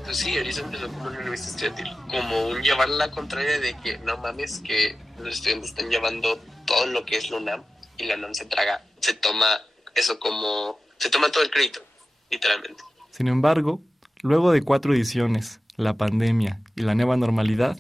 Pues sí, Erizo empezó como una revista estudiantil, como un llevar la contraria de que no mames que los estudiantes están llevando todo lo que es la UNAM y la UNAM se traga, se toma eso como se toma todo el crédito, literalmente. Sin embargo, luego de cuatro ediciones, la pandemia y la nueva normalidad,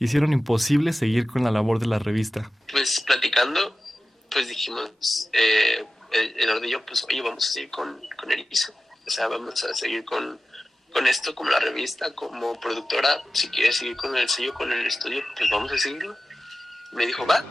hicieron imposible seguir con la labor de la revista. Pues platicando, pues dijimos, eh, el Orde pues oye, vamos a seguir con, con Erizo. O sea, vamos a seguir con, con esto como la revista, como productora. Si quieres seguir con el sello, con el estudio, pues vamos a seguirlo. Me dijo, va.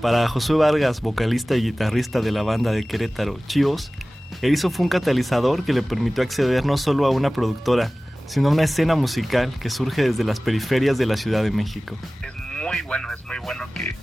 Para Josué Vargas, vocalista y guitarrista de la banda de Querétaro, Chivos, Erizo fue un catalizador que le permitió acceder no solo a una productora, sino a una escena musical que surge desde las periferias de la Ciudad de México. Es muy bueno, es muy bueno que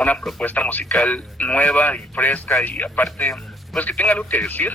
una propuesta musical nueva y fresca y aparte, pues que tenga algo que decir,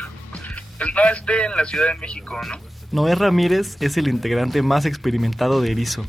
pues no esté en la Ciudad de México, ¿no? Noé Ramírez es el integrante más experimentado de Erizo.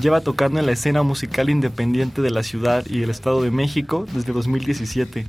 Lleva tocando en la escena musical independiente de la ciudad y el Estado de México desde 2017.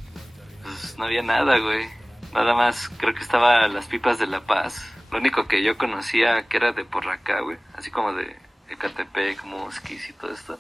Pues no había nada, güey. Nada más, creo que estaba las pipas de La Paz. Lo único que yo conocía que era de por acá, güey. Así como de Ecatepec, Mosquis y todo esto.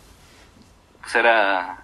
Pues era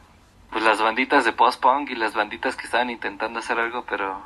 pues las banditas de post-punk y las banditas que estaban intentando hacer algo, pero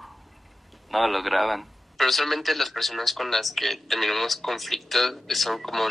no lo lograban pero usualmente las personas con las que terminamos conflictos son como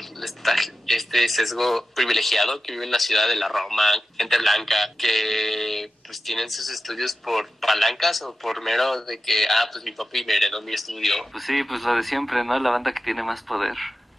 este sesgo privilegiado que vive en la ciudad de la Roma, gente blanca, que pues tienen sus estudios por palancas o por mero de que, ah, pues mi papi me heredó mi estudio. Pues sí, pues lo de siempre, ¿no? La banda que tiene más poder.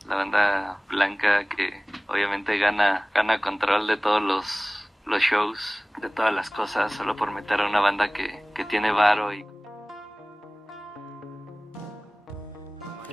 La banda blanca que obviamente gana, gana control de todos los, los shows, de todas las cosas, solo por meter a una banda que, que tiene varo y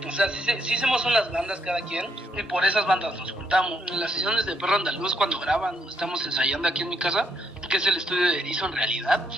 O sea, sí, sí, hicimos unas bandas cada quien y por esas bandas nos juntamos. En las sesiones de Perro Andaluz, cuando graban, estamos ensayando aquí en mi casa, que es el estudio de Erizo en realidad.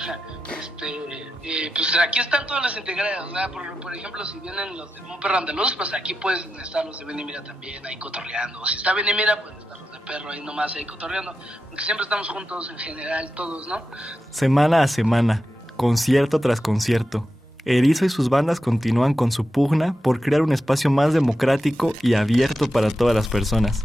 Este, eh, pues aquí están todos los integrados. Por, por, ejemplo, si vienen los de Un Perro Andaluz, pues aquí pueden estar los de Benimira también, ahí cotorreando. Si está Benimira, pueden estar los de Perro ahí nomás ahí cotorreando. Porque siempre estamos juntos en general, todos, ¿no? Semana a semana, concierto tras concierto Erizo y sus bandas continúan con su pugna por crear un espacio más democrático y abierto para todas las personas,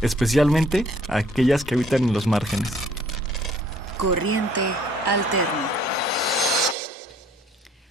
especialmente aquellas que habitan en los márgenes. Corriente alterna.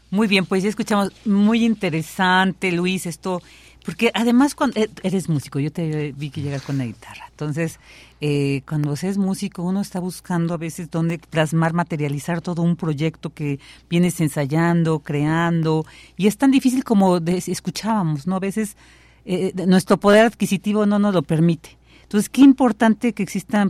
Muy bien, pues ya escuchamos, muy interesante, Luis, esto porque además cuando e-, eres músico, yo te vi que llegas con la guitarra. Entonces, eh, cuando se es músico, uno está buscando a veces dónde plasmar, materializar todo un proyecto que vienes ensayando, creando, y es tan difícil como escuchábamos, ¿no? A veces eh, nuestro poder adquisitivo no nos lo permite. Entonces, qué importante que existan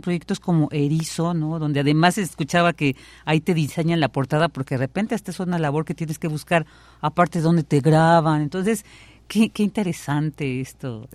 proyectos como Erizo, ¿no? Donde además se escuchaba que ahí te diseñan la portada, porque de repente esta es una labor que tienes que buscar, aparte de donde te graban. Entonces, Qué, interesante esto,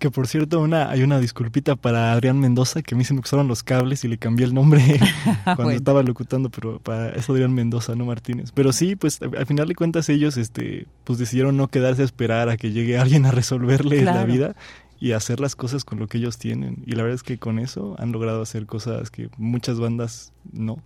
Que por cierto, una, hay una disculpita para Adrián Mendoza, que a mí se me usaron los cables y le cambié el nombre cuando estaba locutando, pero para eso Adrián Mendoza, no Martínez. Pero sí, pues al final de cuentas ellos este, pues decidieron no quedarse a esperar a que llegue alguien a resolverle la vida y hacer las cosas con lo que ellos tienen. Y la verdad es que con eso han logrado hacer cosas que muchas bandas no.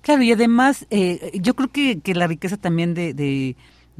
Claro, y además eh, yo creo que, que la riqueza también de de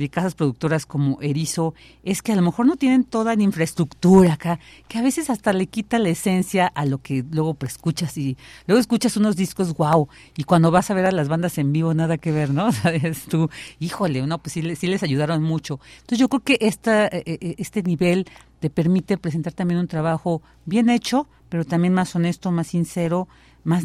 casas productoras como Erizo es que a lo mejor no tienen toda la infraestructura acá, que a veces hasta le quita la esencia a lo que luego escuchas y luego escuchas unos discos wow y cuando vas a ver a las bandas en vivo nada que ver, ¿no? Sabes tú, híjole, no, pues sí, sí, les ayudaron mucho. Entonces yo creo que esta, eh, eh, este nivel te permite presentar también un trabajo bien hecho, pero también más honesto, más sincero, más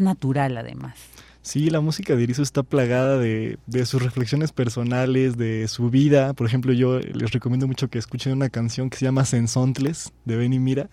natural además. Sí, la música de Erizo está plagada de, de, sus reflexiones personales, de su vida. Por ejemplo, yo les recomiendo mucho que escuchen una canción que se llama Sensontles de Benny Mira,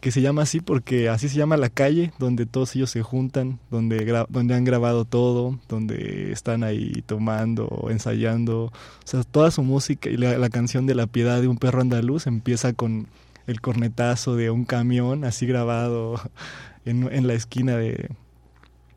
que se llama así porque así se llama la calle donde todos ellos se juntan, donde, donde han grabado todo, donde están ahí tomando, ensayando. O sea, toda su música y la, la canción de la piedad de un perro andaluz empieza con el cornetazo de un camión así grabado en, en la esquina de,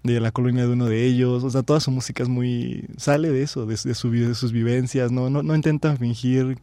de la colonia de uno de ellos, o sea, toda su música es muy, sale de eso, de, su, de sus vivencias, ¿no? ¿no? No intentan fingir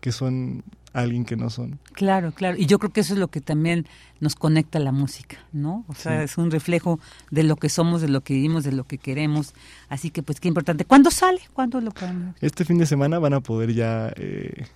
que son alguien que no son. Claro, claro, y yo creo que eso es lo que también nos conecta a la música, ¿no? O sea, es un reflejo de lo que somos, de lo que vivimos, de lo que queremos, así que pues qué importante. ¿Cuándo sale? ¿Cuándo lo podemos? Este fin de semana van a poder ya eh,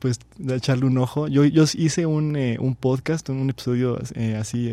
pues echarle un ojo. Yo, yo hice un, eh, un podcast, un, episodio eh, así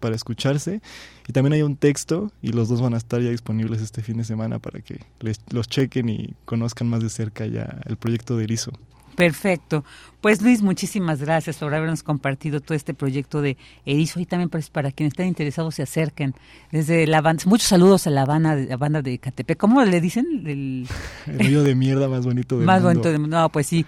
para escucharse y también hay un texto y los dos van a estar ya disponibles este fin de semana para que les, los chequen y conozcan más de cerca ya el proyecto de Erizo. Perfecto. Pues Luis, muchísimas gracias por habernos compartido todo este proyecto de Erizo y también pues, para quienes estén interesados se acerquen desde la banda. Muchos saludos a la banda, la banda de Catepec. ¿Cómo le dicen? El, el río de mierda más bonito del más mundo. bonito del mundo. No, pues sí,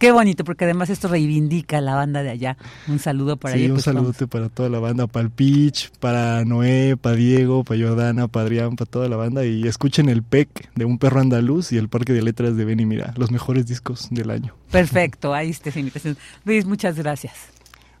qué bonito porque además esto reivindica a la banda de allá. Un saludo para sí, un pues, saludote vamos. para toda la banda, para el Pitch, para Noé, para Diego, para Jordana, para Adrián, para toda la banda y escuchen el PEC de Un Perro Andaluz y el Parque de Letras de Beni Mira, los mejores discos del año. Perfecto, ahí está esa invitación. Luis, muchas gracias.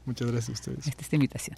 Muchas gracias a ustedes. Esta es invitación.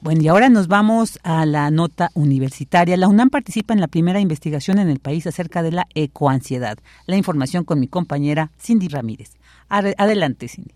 Bueno, y ahora nos vamos a la nota universitaria. La UNAM participa en la primera investigación en el país acerca de la ecoansiedad. La información con mi compañera Cindy Ramírez. Adelante, Cindy.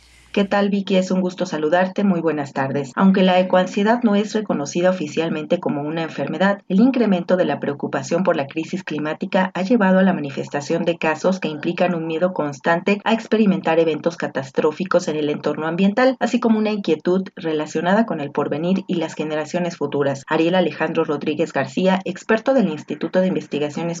¿Qué tal Vicky? Es un gusto saludarte. Muy buenas tardes. Aunque la ecoansiedad no es reconocida oficialmente como una enfermedad, el incremento de la preocupación por la crisis climática ha llevado a la manifestación de casos que implican un miedo constante a experimentar eventos catastróficos en el entorno ambiental, así como una inquietud relacionada con el porvenir y las generaciones futuras. Ariel Alejandro Rodríguez García, experto del Instituto de Investigaciones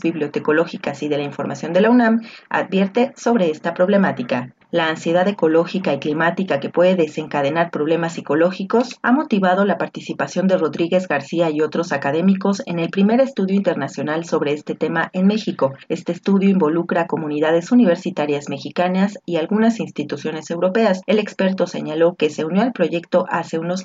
Bibliotecológicas y de la Información de la UNAM, advierte sobre esta problemática. La ansiedad ecológica y climática que puede desencadenar problemas psicológicos ha motivado la participación de Rodríguez García y otros académicos en el primer estudio internacional sobre este tema en México. Este estudio involucra a comunidades universitarias mexicanas y algunas instituciones europeas. El experto señaló que se unió al proyecto hace unos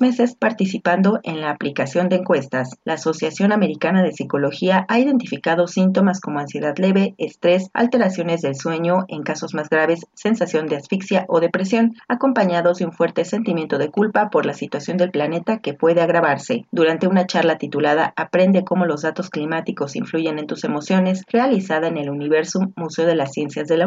meses participando en la aplicación de encuestas. La Asociación Americana de Psicología ha identificado síntomas como ansiedad leve, estrés, alteraciones del sueño, en casos más graves, sensación de asfixia o depresión, acompañados de un fuerte sentimiento de culpa por la situación del planeta que puede agravarse. Durante una charla titulada Aprende cómo los datos climáticos influyen en tus emociones, realizada en el Universum Museo de las Ciencias de la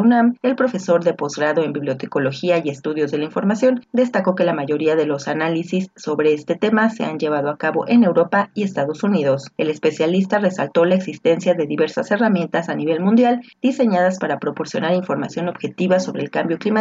UNAM, el profesor de posgrado en Bibliotecología y Estudios de la Información destacó que la mayoría de los análisis sobre este tema se han llevado a cabo en Europa y Estados Unidos. El especialista resaltó la existencia de diversas herramientas a nivel mundial diseñadas para proporcionar información objetiva sobre el cambio climático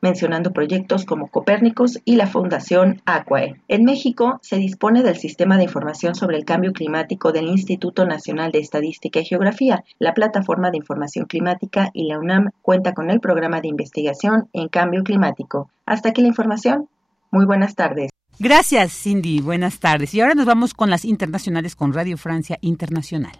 mencionando proyectos como Copérnicus y la Fundación Aquae. En México se dispone del Sistema de Información sobre el Cambio Climático del Instituto Nacional de Estadística y Geografía, la Plataforma de Información Climática y la UNAM cuenta con el programa de investigación en cambio climático. Hasta aquí la información. Muy buenas tardes. Gracias, Cindy. Buenas tardes. Y ahora nos vamos con las internacionales con Radio Francia Internacional.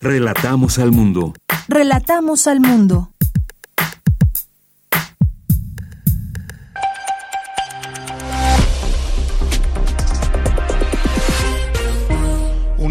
Relatamos al mundo. Relatamos al mundo.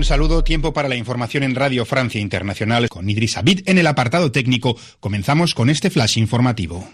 Saludo, tiempo para la información en Radio Francia Internacional con Idris Abid en el apartado técnico. Comenzamos con este flash informativo.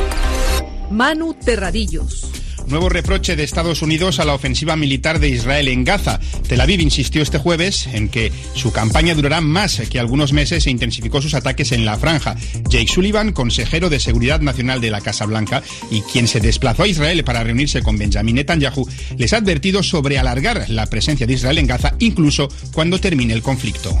Manu Terradillos. Nuevo reproche de Estados Unidos a la ofensiva militar de Israel en Gaza. Tel Aviv insistió este jueves en que su campaña durará más que algunos meses e intensificó sus ataques en la franja. Jake Sullivan, consejero de Seguridad Nacional de la Casa Blanca y quien se desplazó a Israel para reunirse con Benjamin Netanyahu, les ha advertido sobre alargar la presencia de Israel en Gaza incluso cuando termine el conflicto.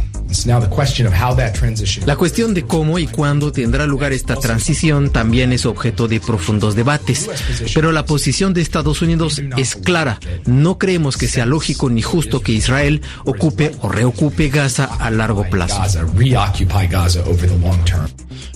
La cuestión de cómo y cuándo tendrá lugar esta transición también es objeto de profundos debates, pero la posición de Estados Unidos es clara. No creemos que sea lógico ni justo que Israel ocupe o reocupe Gaza a largo plazo.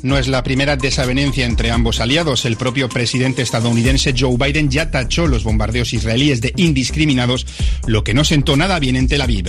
No es la primera desavenencia entre ambos aliados. El propio presidente estadounidense Joe Biden ya tachó los bombardeos israelíes de indiscriminados, lo que no sentó nada bien en Tel Aviv.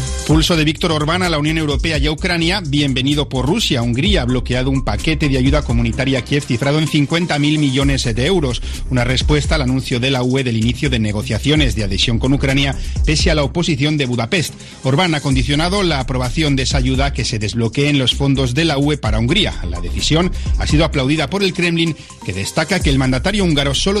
Pulso de Víctor Orbán a la Unión Europea y a Ucrania, bienvenido por Rusia. Hungría ha bloqueado un paquete de ayuda comunitaria a Kiev cifrado en 50.000 millones de euros, una respuesta al anuncio de la UE del inicio de negociaciones de adhesión con Ucrania, pese a la oposición de Budapest. Orbán ha condicionado la aprobación de esa ayuda que se desbloqueen los fondos de la UE para Hungría. La decisión ha sido aplaudida por el Kremlin, que destaca que el mandatario húngaro solo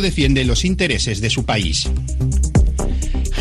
defiende los intereses de su país.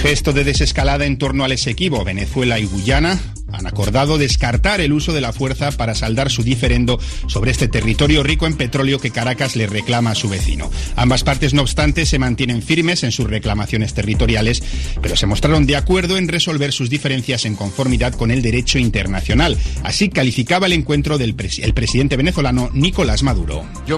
Gesto de desescalada en torno al Esequibo, Venezuela y Guyana han acordado descartar el uso de la fuerza para saldar su diferendo sobre este territorio rico en petróleo que Caracas le reclama a su vecino. Ambas partes, no obstante, se mantienen firmes en sus reclamaciones territoriales, pero se mostraron de acuerdo en resolver sus diferencias en conformidad con el derecho internacional. Así calificaba el encuentro del el presidente venezolano Nicolás Maduro. Yo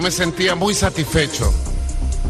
me sentía muy satisfecho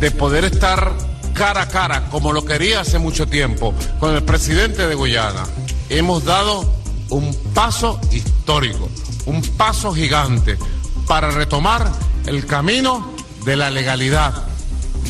de poder estar cara a cara, como lo quería hace mucho tiempo, con el presidente de Guyana. Hemos dado un paso histórico, un paso gigante para retomar el camino de la legalidad,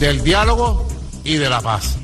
del diálogo y de la paz.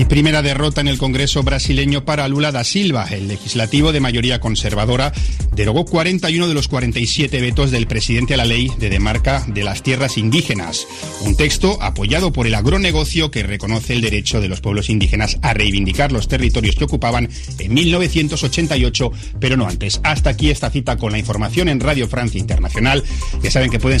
Y primera derrota en el Congreso brasileño para Lula da Silva. El legislativo de mayoría conservadora derogó 41 de los 47 vetos del presidente a la ley de demarca de las tierras indígenas. Un texto apoyado por el agronegocio que reconoce el derecho de los pueblos indígenas a reivindicar los territorios que ocupaban en 1988, pero no antes. Hasta aquí esta cita con la información en Radio Francia Internacional. Ya saben que pueden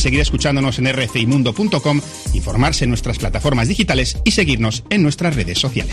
seguir escuchándonos en rcimundo.com, informarse en nuestras plataformas digitales y seguirnos en nuestras redes sociales.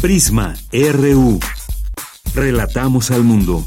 Prisma RU. Relatamos al mundo.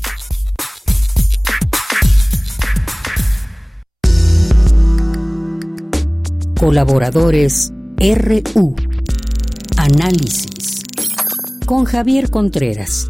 Colaboradores RU. Análisis. Con Javier Contreras.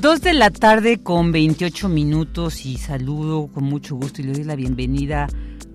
Dos de la tarde con 28 minutos y saludo con mucho gusto y le doy la bienvenida,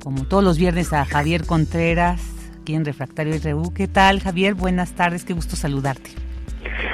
como todos los viernes, a Javier Contreras, aquí en Refractario RU. ¿Qué tal, Javier? Buenas tardes, qué gusto saludarte.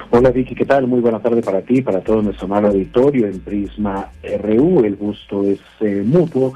Hola Vicky, ¿qué tal? Muy buena tarde para ti, para todo nuestro amado auditorio en Prisma RU. El gusto es eh, mutuo.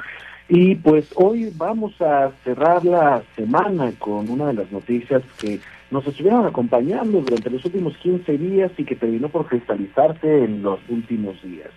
Y pues hoy vamos a cerrar la semana con una de las noticias que nos estuvieron acompañando durante los últimos 15 días y que terminó por cristalizarse en los últimos días.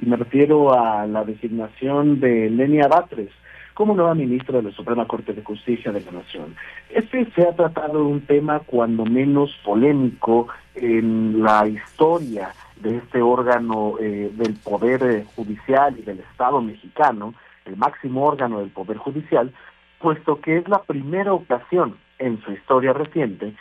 Y me refiero a la designación de Lenia Batres como nueva ministra de la Suprema Corte de Justicia de la Nación. Este se ha tratado de un tema cuando menos polémico en la historia de este órgano eh, del Poder eh, Judicial y del Estado mexicano, el máximo órgano del Poder Judicial, puesto que es la primera ocasión en su historia reciente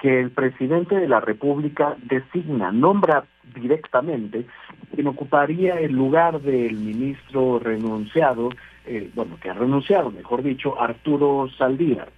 que el presidente de la República designa, nombra directamente quien ocuparía el lugar del ministro renunciado, eh, bueno, que ha renunciado, mejor dicho, Arturo Saldívar.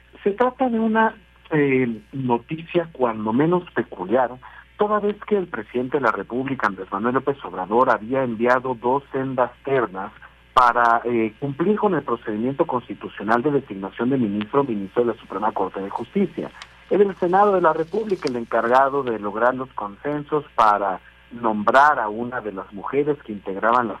Se trata de una eh, noticia cuando menos peculiar, toda vez que el presidente de la República, Andrés Manuel López Obrador, había enviado dos sendas ternas para eh, cumplir con el procedimiento constitucional de designación de ministro o ministro de la Suprema Corte de Justicia. Es el Senado de la República el encargado de lograr los consensos para nombrar a una de las mujeres que integraban las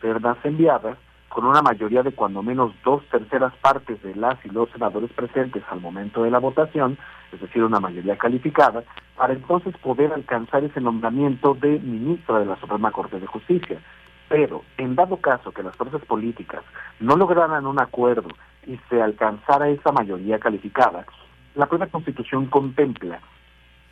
ternas enviadas, con una mayoría de cuando menos dos terceras partes de las y los senadores presentes al momento de la votación, es decir, una mayoría calificada, para entonces poder alcanzar ese nombramiento de ministro de la Suprema Corte de Justicia. Pero, en dado caso que las fuerzas políticas no lograran un acuerdo y se alcanzara esa mayoría calificada, la propia Constitución contempla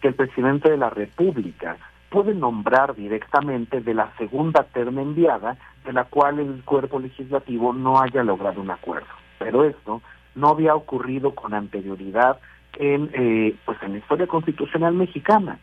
que el presidente de la República puede nombrar directamente de la segunda terna enviada de la cual el cuerpo legislativo no haya logrado un acuerdo. Pero esto no había ocurrido con anterioridad en, eh, pues en la historia constitucional mexicana.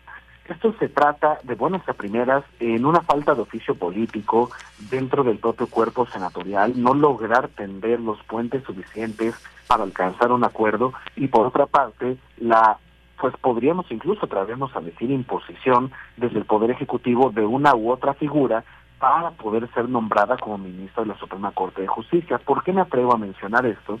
Esto se trata de buenas a primeras en una falta de oficio político dentro del propio cuerpo senatorial, no lograr tender los puentes suficientes para alcanzar un acuerdo y por otra parte la pues podríamos incluso traernos a decir imposición desde el poder ejecutivo de una u otra figura para poder ser nombrada como ministra de la Suprema Corte de Justicia. ¿Por qué me atrevo a mencionar esto?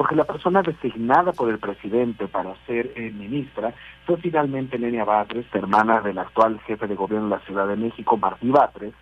Porque la persona designada por el presidente para ser eh, ministra fue finalmente Lenia Batres, hermana del actual jefe de gobierno de la Ciudad de México, Martí Batres,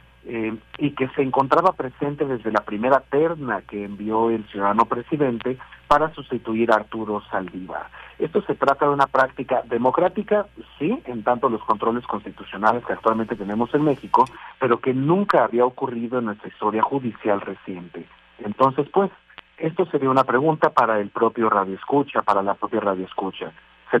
eh, y que se encontraba presente desde la primera terna que envió el ciudadano presidente para sustituir a Arturo Saldívar. Esto se trata de una práctica democrática, sí, en tanto los controles constitucionales que actualmente tenemos en México, pero que nunca había ocurrido en nuestra historia judicial reciente. Entonces, pues, esto sería una pregunta para el propio Radio Escucha, para la propia Radio Escucha. ¿Se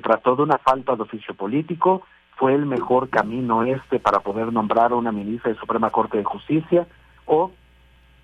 trató de una falta de oficio político? ¿Fue el mejor camino este para poder nombrar a una ministra de Suprema Corte de Justicia? ¿O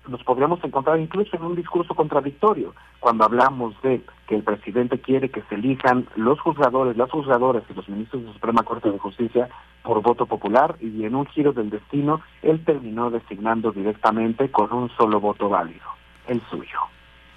nos podríamos encontrar incluso en un discurso contradictorio cuando hablamos de que el presidente quiere que se elijan los juzgadores, las juzgadoras y los ministros de Suprema Corte de Justicia por voto popular y en un giro del destino él terminó designando directamente con un solo voto válido, el suyo.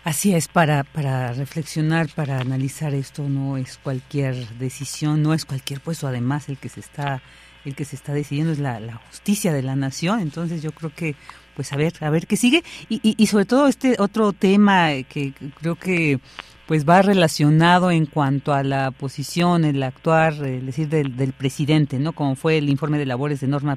Así es, para, para reflexionar, para analizar esto no es cualquier decisión, no es cualquier puesto, además el que se está, el que se está decidiendo es la, justicia de la nación, entonces yo creo que pues a ver, a ver qué sigue. Y, y, sobre todo este otro tema que creo que pues va relacionado en cuanto a la posición, el actuar, es decir, del, del, presidente, ¿no? Como fue el informe de labores de Norma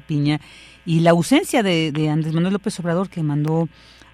Piña y la ausencia de, de Andrés Manuel López Obrador que mandó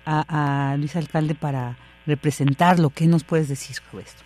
a, Luis Alcalde para representarlo. ¿Qué nos puedes decir sobre esto?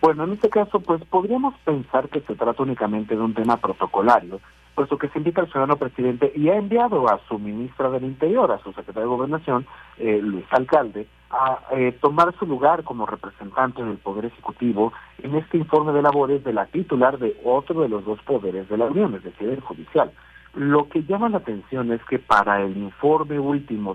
Bueno, en este caso, pues podríamos pensar que se trata únicamente de un tema protocolario, puesto que se invita al ciudadano presidente y ha enviado a su ministra del Interior, a su secretario de Gobernación, eh, Luis Alcalde, a eh, tomar su lugar como representante del Poder Ejecutivo en este informe de labores de la titular de otro de los dos poderes de la Unión, es decir, el judicial. Lo que llama la atención es que para el informe último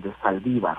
de Saldívar,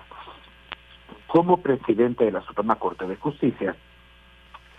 como presidente de la Suprema Corte de Justicia,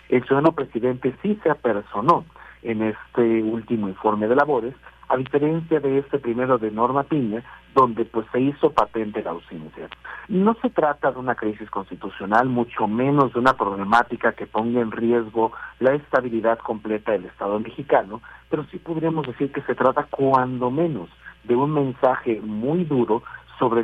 el ciudadano presidente sí se apersonó en este último informe de labores, a diferencia de este primero de Norma Piña, donde pues se hizo patente la ausencia. No se trata de una crisis constitucional, mucho menos de una problemática que ponga en riesgo la estabilidad completa del Estado mexicano, pero sí podríamos decir que se trata cuando menos de un mensaje muy duro sobre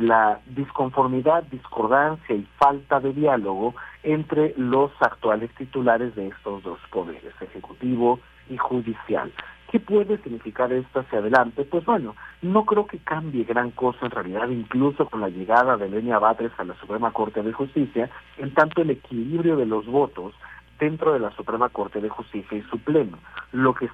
la disconformidad, discordancia y falta de diálogo entre los actuales titulares de estos dos poderes, ejecutivo y judicial. ¿Qué puede significar esto hacia adelante? Pues bueno, no creo que cambie gran cosa en realidad, incluso con la llegada de Lenia Batres a la Suprema Corte de Justicia, en tanto el equilibrio de los votos dentro de la Suprema Corte de Justicia y su pleno. Lo que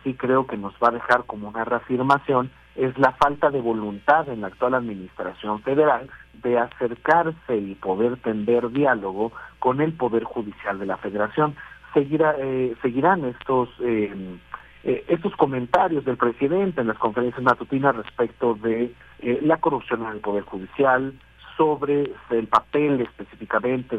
sí creo que nos va a dejar como una reafirmación es la falta de voluntad en la actual administración federal de acercarse y poder tender diálogo con el Poder Judicial de la Federación. Seguirá, eh, seguirán estos... Eh, eh, estos comentarios del presidente en las conferencias matutinas respecto de eh, la corrupción en el Poder Judicial, sobre el papel específicamente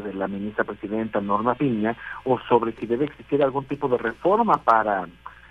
de la ministra presidenta Norma Piña, o sobre si debe existir algún tipo de reforma para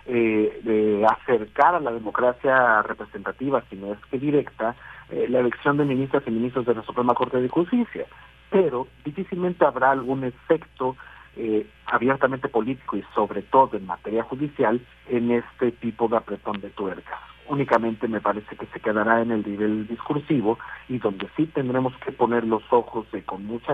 eh, acercar a la democracia representativa, si no es que directa, eh, la elección de ministras y ministros de la Suprema Corte de Justicia. Pero difícilmente habrá algún efecto eh, abiertamente político y sobre todo en materia judicial en este tipo de apretón de tuercas. Únicamente me parece que se quedará en el nivel discursivo y donde sí tendremos que poner los ojos con mucha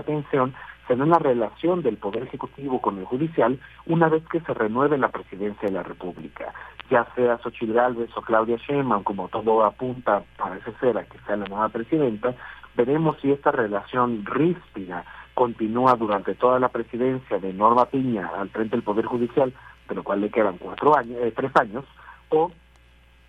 atención en una relación del Poder Ejecutivo con el Judicial una vez que se renueve la presidencia de la República, ya sea Xochitl Gálvez o Claudia Sheinbaum, como todo apunta, parece ser, a que sea la nueva presidenta, veremos si esta relación ríspida continúa durante toda la presidencia de Norma Piña al frente del Poder Judicial, de lo cual le quedan cuatro años, eh, tres años, o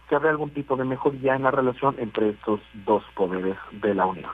si habrá algún tipo de mejoría en la relación entre estos dos poderes de la Unión.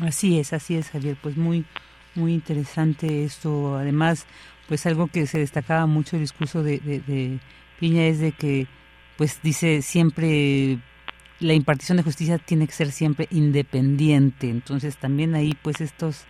Así es, así es, Javier. Pues muy, muy interesante esto. Además, pues algo que se destacaba mucho el discurso de Piña es de que, pues dice siempre la impartición de justicia tiene que ser siempre independiente. Entonces también ahí pues estos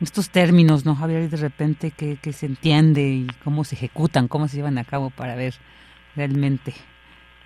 estos términos, ¿no, Javier? De repente que, que se entiende y cómo se ejecutan, cómo se llevan a cabo para ver realmente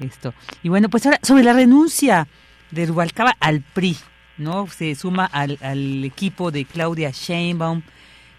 esto. Y bueno, pues ahora sobre la renuncia de Rubalcaba al PRI, ¿no? Se suma al, al equipo de Claudia Sheinbaum.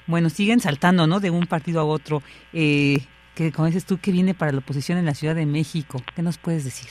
Bueno, siguen saltando, ¿no? De un partido a otro. Eh, que, como dices tú, que viene para la oposición en la Ciudad de México. ¿Qué nos puedes decir?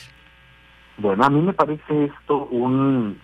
Bueno, a mí me parece esto un,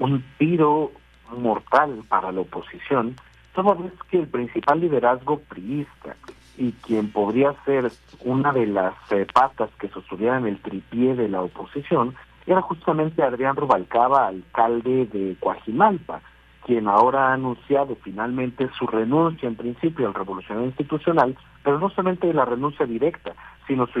un tiro mortal para la oposición, toda vez que el principal liderazgo priista y quien podría ser una de las eh, patas que sostuvieran el tripié de la oposición era justamente Adrián Rubalcaba, alcalde de Coajimalpa, quien ahora ha anunciado finalmente su renuncia en principio al revolucionario institucional, pero no solamente la renuncia directa, sino su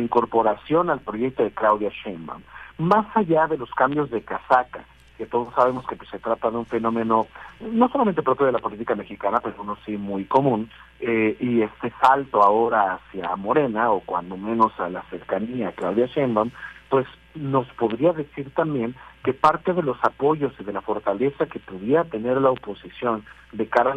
incorporación al proyecto de Claudia Sheinbaum. Más allá de los cambios de casaca, que todos sabemos que pues, se trata de un fenómeno no solamente propio de la política mexicana, pero uno sí muy común, eh, y este salto ahora hacia Morena, o cuando menos a la cercanía a Claudia Sheinbaum, pues nos podría decir también que parte de los apoyos y de la fortaleza que pudiera tener la oposición de cara a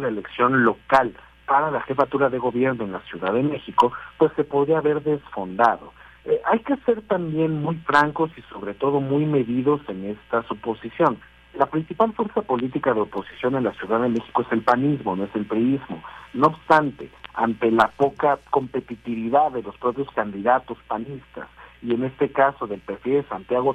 la elección local para la jefatura de gobierno en la Ciudad de México, pues se podría haber desfondado. Eh, hay que ser también muy francos y sobre todo muy medidos en esta suposición. La principal fuerza política de oposición en la Ciudad de México es el panismo, no es el priismo. No obstante, ante la poca competitividad de los propios candidatos panistas, y en este caso del perfil Santiago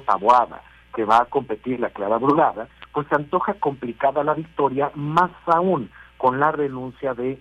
Taboada, que va a competir la Clara Brugada, pues se antoja complicada la victoria, más aún con la renuncia de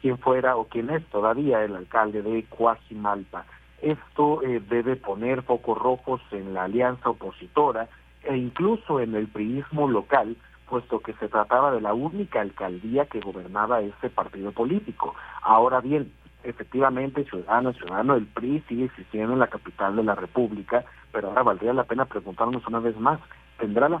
quien fuera o quien es todavía el alcalde de Coajimalpa. Esto eh, debe poner focos rojos en la alianza opositora e incluso en el priismo local, puesto que se trataba de la única alcaldía que gobernaba ese partido político. Ahora bien, efectivamente, ciudadano, ciudadano, el PRI sigue existiendo en la capital de la República, pero ahora valdría la pena preguntarnos una vez más, ¿tendrá la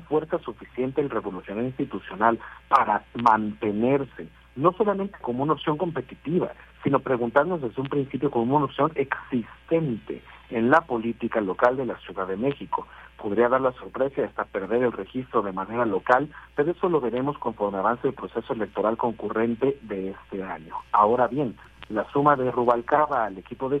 fuerza suficiente el revolucionario institucional para mantenerse, no solamente como una opción competitiva, sino preguntarnos desde un principio como una opción existente en la política local de la Ciudad de México? podría dar la sorpresa hasta perder el registro de manera local, pero eso lo veremos conforme avance el proceso electoral concurrente de este año. Ahora bien, la suma de Rubalcaba al equipo de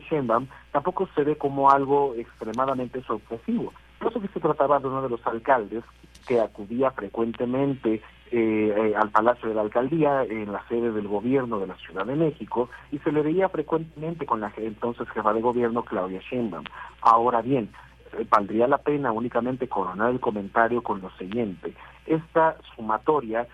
Sheinbaum tampoco se ve como algo extremadamente sorpresivo. Eso que se trataba de uno de los alcaldes que acudía frecuentemente eh, eh, al Palacio de la Alcaldía, en la sede del gobierno de la Ciudad de México, y se le veía frecuentemente con la entonces jefa de gobierno, Claudia Sheinbaum. Ahora bien, eh, valdría la pena únicamente coronar el comentario con lo siguiente. Esta sumatoria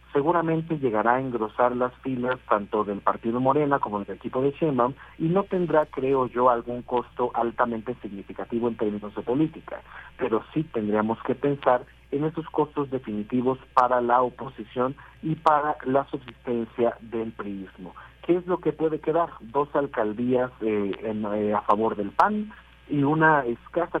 seguramente llegará a engrosar las filas tanto del Partido Morena como del equipo de Sheinbaum y no tendrá, creo yo, algún costo altamente significativo en términos de política. Pero sí tendríamos que pensar en esos costos definitivos para la oposición y para la subsistencia del priismo. ¿Qué es lo que puede quedar? Dos alcaldías eh, eh, a favor del PAN, y una escasa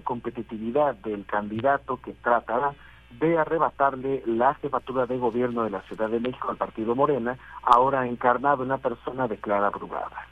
competitividad del candidato que tratará de arrebatarle la jefatura de gobierno de la Ciudad de México al Partido Morena, ahora encarnado en una persona de Clara Brugada.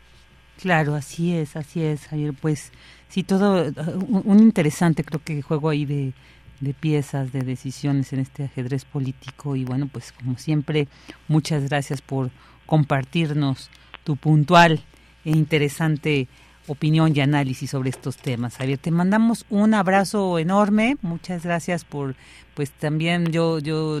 Claro, así es, así es, Javier. Pues sí, todo un, interesante creo que juego ahí de, de piezas, de decisiones en este ajedrez político y bueno, pues como siempre, muchas gracias por compartirnos tu puntual e interesante opinión y análisis sobre estos temas. Javier, te mandamos un abrazo enorme. Muchas gracias por, pues también yo, yo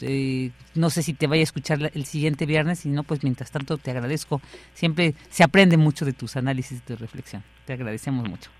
eh, no sé si te vaya a escuchar el siguiente viernes, si no, pues mientras tanto te agradezco. Siempre se aprende mucho de tus análisis y tu reflexión. Te agradecemos mucho.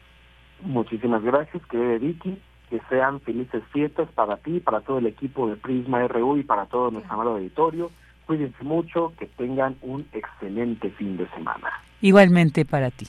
Muchísimas gracias, querida Vicky. Que sean felices fiestas para ti, para todo el equipo de Prisma RU y para todo nuestro amado auditorio. Cuídense mucho, que tengan un excelente fin de semana. Igualmente para ti.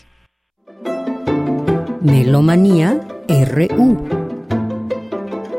Melomanía RU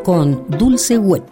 con Dulce Wet.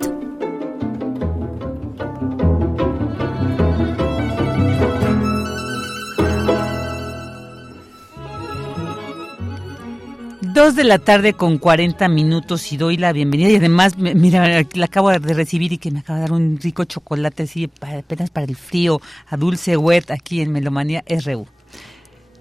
Dos de la tarde con 40 minutos y doy la bienvenida y además, mira, la acabo de recibir y que me acaba de dar un rico chocolate así apenas para el frío a Dulce Wet aquí en Melomanía RU.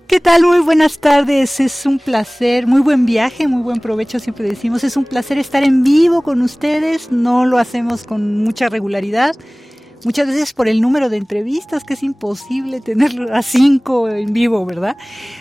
¿Qué tal? Muy buenas tardes. Es un placer, muy buen viaje, muy buen provecho, siempre decimos. Es un placer estar en vivo con ustedes. No lo hacemos con mucha regularidad. Muchas veces por el número de entrevistas, que es imposible tenerlo a cinco en vivo, ¿verdad?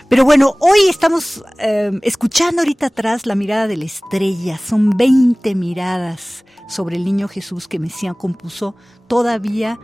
Pero bueno, hoy estamos eh, escuchando ahorita atrás la mirada de la estrella. Son 20 miradas sobre el niño Jesús que Mesías compuso todavía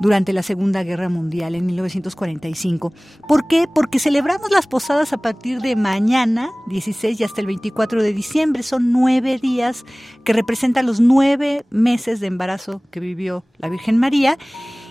durante la Segunda Guerra Mundial en 1945. ¿Por qué? Porque celebramos las posadas a partir de mañana, 16 y hasta el 24 de diciembre. Son nueve días que representan los nueve meses de embarazo que vivió la Virgen María.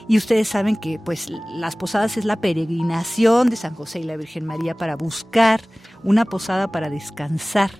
Y ustedes saben que pues las posadas es la peregrinación de San José y la Virgen María para buscar una posada para descansar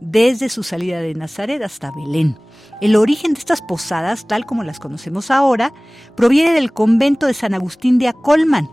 desde su salida de Nazaret hasta Belén. El origen de estas posadas, tal como las conocemos ahora, proviene del convento de San Agustín de Acolman,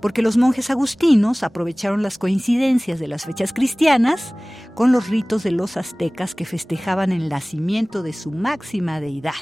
porque los monjes agustinos aprovecharon las coincidencias de las fechas cristianas con los ritos de los aztecas que festejaban el nacimiento de su máxima deidad.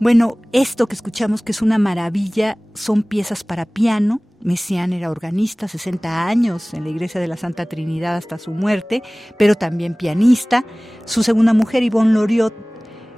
Bueno, esto que escuchamos que es una maravilla son piezas para piano. Messiaen era organista, 60 años en la iglesia de la Santa Trinidad hasta su muerte, pero también pianista. Su segunda mujer, Yvonne Loriot,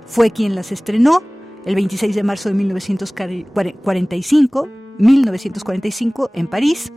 fue quien las estrenó el 26 de marzo de 1945, 1945 en París.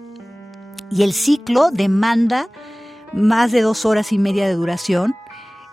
Y el ciclo demanda más de dos horas y media de duración.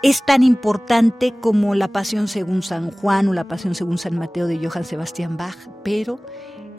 Es tan importante como la Pasión según San Juan o la Pasión según San Mateo de Johann Sebastian Bach, pero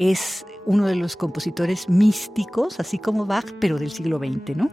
es uno de los compositores místicos, así como Bach, pero del siglo XX, ¿no?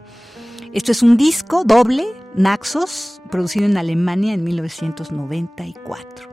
Esto es un disco doble, Naxos, producido en Alemania en 1994.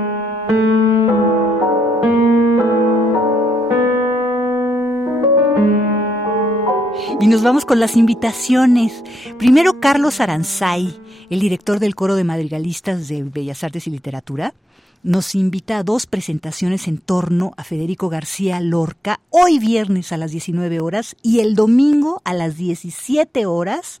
Nos vamos con las invitaciones. Primero, Carlos Aranzay, el director del Coro de Madrigalistas de Bellas Artes y Literatura, nos invita a dos presentaciones en torno a Federico García Lorca, hoy viernes a las 19 horas y el domingo a las 17 horas.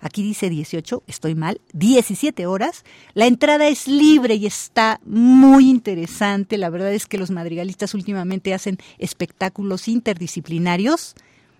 Aquí dice 18, estoy mal, 17 horas. La entrada es libre y está muy interesante. La verdad es que los madrigalistas últimamente hacen espectáculos interdisciplinarios.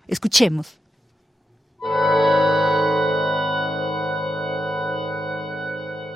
Escuchemos.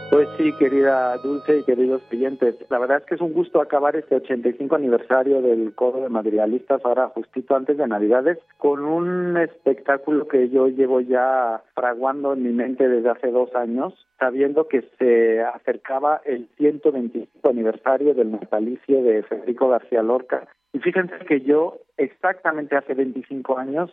Pues sí, querida Dulce y queridos clientes, la verdad es que es un gusto acabar este 85 aniversario del Coro de Madrigalistas ahora justito antes de Navidades con un espectáculo que yo llevo ya fraguando en mi mente desde hace dos años, sabiendo que se acercaba el 125 aniversario del natalicio de Federico García Lorca. Y fíjense que yo exactamente hace 25 años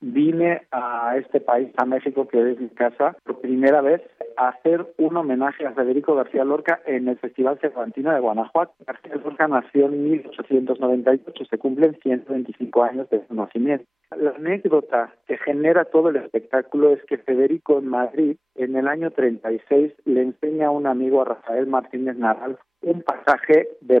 vine a este país, a México, que es mi casa, por primera vez a hacer un homenaje a Federico García Lorca en el Festival Cervantino de Guanajuato. García Lorca nació en 1898, se cumplen 125 años de su nacimiento. La anécdota que genera todo el espectáculo es que Federico en Madrid, en el año 36, le enseña a un amigo, a Rafael Martínez Naral, un pasaje de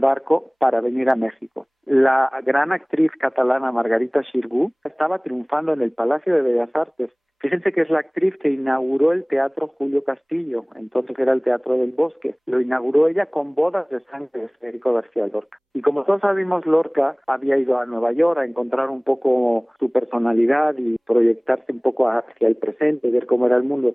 barco para venir a México. La gran actriz catalana Margarita Xirgu estaba triunfando en el Palacio de Bellas Artes. Fíjense que es la actriz que inauguró el Teatro Julio Castillo, entonces era el Teatro del Bosque. Lo inauguró ella con bodas de sangre de Federico García Lorca. Y como todos sabemos, Lorca había ido a Nueva York a encontrar un poco su personalidad y proyectarse un poco hacia el presente, ver cómo era el mundo.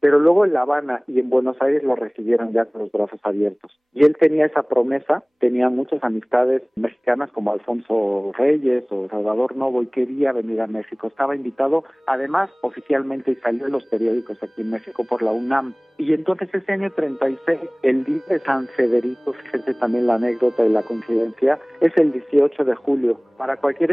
Pero luego en La Habana y en Buenos Aires lo recibieron ya con los brazos abiertos. Y él tenía esa promesa, tenía muchas amistades mexicanas como Alfonso Reyes o Salvador Novo y quería venir a México. Estaba invitado, además, oficialmente y salió en los periódicos aquí en México por la UNAM. Y entonces ese año 36, el día de San Federico, fíjense también la anécdota y la coincidencia, es el 18 de julio. Para cualquier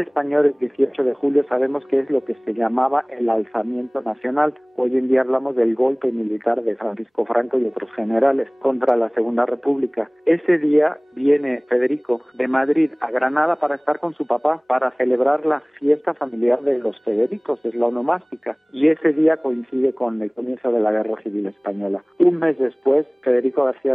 español el 18 de julio sabemos que es lo que se llamaba el alzamiento nacional. Hoy en día hablamos del golpe militar de Francisco Franco y otros generales contra la Segunda República. Ese día viene Federico de Madrid a Granada para estar con su papá, para celebrar la fiesta familiar de los Federicos, es la onomástica. Y ese día coincide con el comienzo de la Guerra Civil Española. Un mes después, Federico García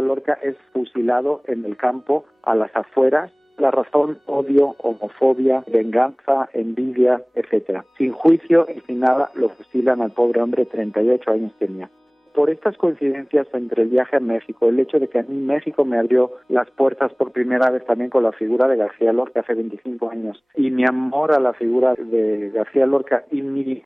Lorca es fusilado en el campo a las afueras la razón, odio, homofobia, venganza, envidia, etcétera. Sin juicio y sin nada lo fusilan al pobre hombre, 38 años tenía por estas coincidencias entre el viaje a México, el hecho de que a mí México me abrió las puertas por primera vez también con la figura de García Lorca hace 25 años, y mi amor a la figura de García Lorca y mi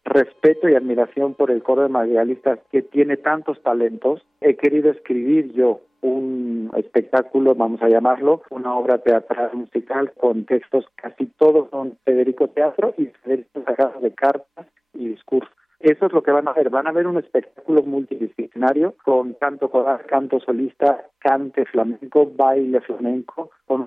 respeto y admiración por el coro de madrigalistas que tiene tantos talentos, he querido escribir yo un espectáculo, vamos a llamarlo, una obra teatral musical con textos, casi todos son Federico Teatro y Federico sacados de cartas y discursos. Eso es lo que van a ver. Van a ver un espectáculo multidisciplinario con canto coral, canto solista, cante flamenco, baile flamenco, con un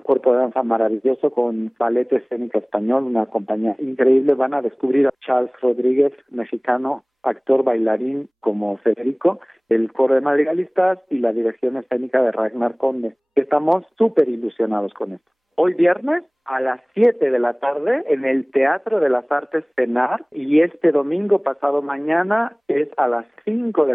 cuerpo de danza maravilloso, con ballet escénico español, una compañía increíble. Van a descubrir a Charles Rodríguez, mexicano, actor bailarín como Federico, el coro de madrigalistas y la dirección escénica de Ragnar Conde. Estamos súper ilusionados con esto. Hoy viernes a las 7 de la tarde en el Teatro de las Artes Penar y este domingo pasado mañana es a las 5 de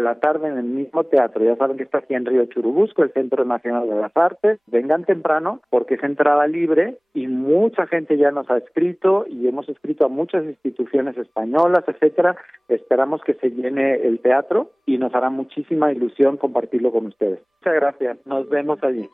la tarde en el mismo teatro. Ya saben que está aquí en Río Churubusco, el Centro Nacional de las Artes. Vengan temprano porque es entrada libre y mucha gente ya nos ha escrito y hemos escrito a muchas instituciones españolas, etcétera. Esperamos que se llene el teatro y nos hará muchísima ilusión compartirlo con ustedes. Muchas gracias. Nos vemos allí.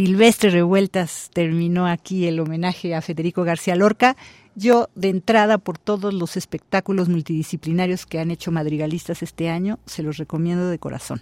Silvestre Revueltas terminó aquí el homenaje a Federico García Lorca. Yo, de entrada, por todos los espectáculos multidisciplinarios que han hecho madrigalistas este año, se los recomiendo de corazón.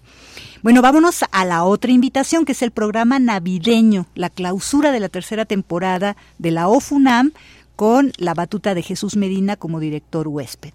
Bueno, vámonos a la otra invitación, que es el programa navideño, la clausura de la tercera temporada de la OFUNAM, con la batuta de Jesús Medina como director huésped.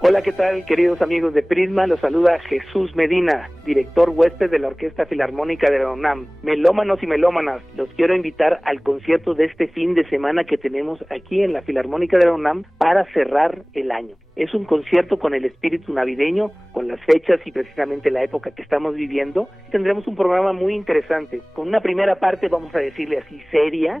Hola, ¿qué tal, queridos amigos de Prisma? Los saluda Jesús Medina, director huésped de la Orquesta Filarmónica de la UNAM. Melómanos y melómanas, los quiero invitar al concierto de este fin de semana que tenemos aquí en la Filarmónica de la UNAM para cerrar el año. Es un concierto con el espíritu navideño, con las fechas y precisamente la época que estamos viviendo. Tendremos un programa muy interesante. Con una primera parte, vamos a decirle así, seria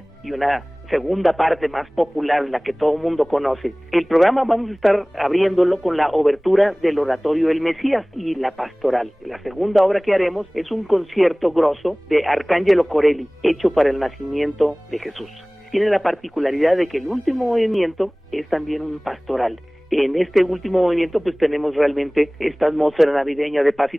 y una segunda parte más popular, la que todo el mundo conoce. El programa vamos a estar abriéndolo con la obertura del oratorio El Mesías y la pastoral. La segunda obra que haremos es un concierto grosso de Arcángelo Corelli, hecho para el nacimiento de Jesús. Tiene la particularidad de que el último movimiento es también un pastoral. En este último movimiento pues tenemos realmente esta atmósfera navideña de paz y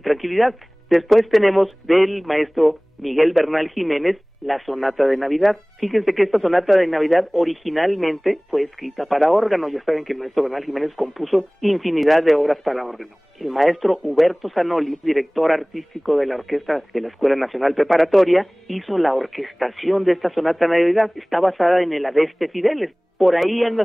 tranquilidad. Después tenemos del maestro Miguel Bernal Jiménez la sonata de Navidad. Fíjense que esta sonata de Navidad originalmente fue escrita para órgano. Ya saben que el maestro Bernal Jiménez compuso infinidad de obras para órgano. El maestro Huberto Zanoli, director artístico de la orquesta de la Escuela Nacional Preparatoria, hizo la orquestación de esta sonata de Navidad. Está basada en el Adeste Fideles. Por ahí anda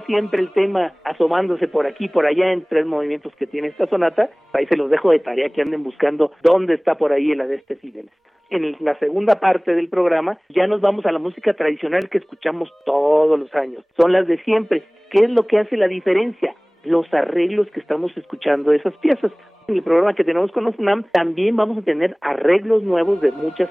siempre el tema asomándose por aquí, por allá, en tres movimientos que tiene esta sonata. Ahí se los dejo de tarea que anden buscando dónde está por ahí el Adeste Fideles. En la segunda parte del programa ya nos vamos a la música tradicional que escuchamos todos los años. Son las de siempre. ¿Qué es lo que hace la diferencia? Los arreglos que estamos escuchando de esas piezas. En el programa que tenemos con Osnam también vamos a tener arreglos nuevos de muchas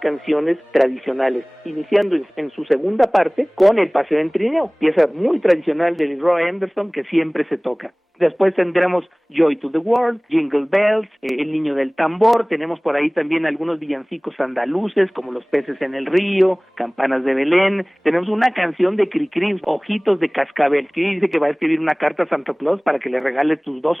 canciones tradicionales, iniciando en su segunda parte con El Paseo en Trineo, pieza muy tradicional de Leroy Anderson que siempre se toca. Después tendremos Joy to the World, Jingle Bells, eh, El Niño del Tambor, tenemos por ahí también algunos villancicos andaluces como Los Peces en el Río, Campanas de Belén, tenemos una canción de Cricri, Ojitos de Cascabel, que dice que va a escribir una carta a Santa Claus para que le regale tus dos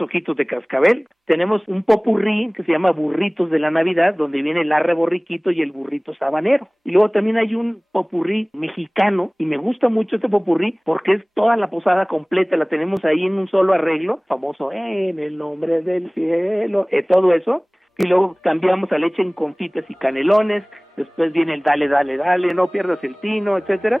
ojitos de cascabel. Tenemos un popurrí que se llama Burritos de la Navidad, donde viene el arre borriquito y el burrito sabanero. Y luego también hay un popurrí mexicano, y me gusta mucho este popurrí porque es toda la posada completa, la tenemos ahí en un solo arreglo, famoso en el nombre del cielo, eh, todo eso. Y luego cambiamos a leche en confites y canelones, después viene el dale, dale, dale, no pierdas el tino, etcétera,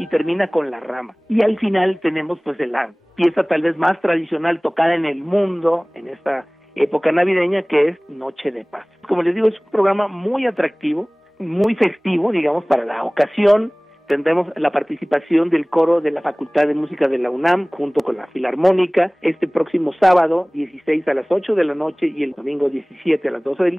y termina con la rama. Y al final tenemos pues la pieza tal vez más tradicional tocada en el mundo, en esta época navideña que es Noche de Paz. Como les digo, es un programa muy atractivo, muy festivo, digamos, para la ocasión. Tendremos la participación del coro de la Facultad de Música de la UNAM junto con la Filarmónica este próximo sábado 16 a las 8 de la noche y el domingo 17 a las 12 del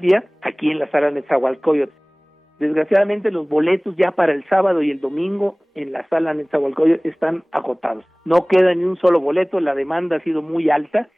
día aquí en la sala Netzahualcoyot. Desgraciadamente los boletos ya para el sábado y el domingo en la sala Netzahualcoyot están agotados. No queda ni un solo boleto, la demanda ha sido muy alta,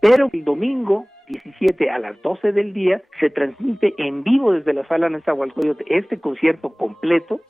pero el domingo 17 a las 12 del día se transmite en vivo desde la sala Nezahualcóyotl este concierto completo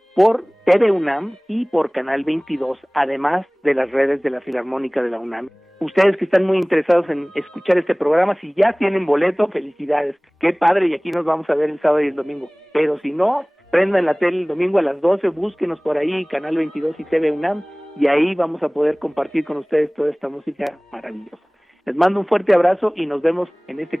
por TV UNAM y por Canal 22, además de las redes de la Filarmónica de la UNAM. Ustedes que están muy interesados en escuchar este programa, si ya tienen boleto, felicidades. Qué padre, y aquí nos vamos a ver el sábado y el domingo. Pero si no, prendan la tele el domingo a las 12, búsquenos por ahí, Canal 22 y TV UNAM, y ahí vamos a poder compartir con ustedes toda esta música maravillosa. Les mando un fuerte abrazo y nos vemos en este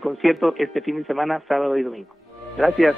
concierto este fin de semana, sábado y domingo. Gracias.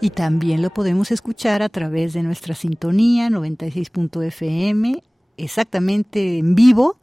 Y también lo podemos escuchar a través de nuestra sintonía 96.fm, exactamente en vivo.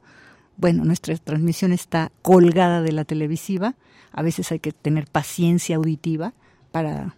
Bueno, nuestra transmisión está colgada de la televisiva. A veces hay que tener paciencia auditiva para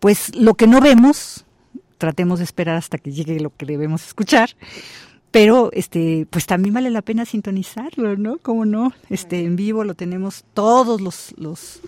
pues lo que no vemos, tratemos de esperar hasta que llegue lo que debemos escuchar, pero este pues también vale la pena sintonizarlo, ¿no? ¿Cómo no? Este en vivo lo tenemos todos los los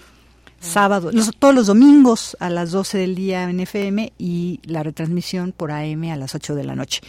sábados, todos los domingos a las 12 del día en FM y la retransmisión por AM a las 8 de la noche.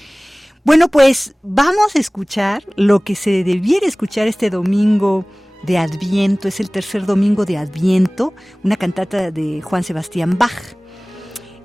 Bueno, pues vamos a escuchar lo que se debiera escuchar este domingo de Adviento, es el tercer domingo de Adviento, una cantata de Juan Sebastián Bach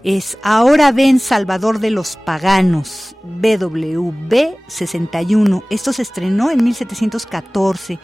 es Ahora ven Salvador de los Paganos, BWB 61. Esto se estrenó en 1714.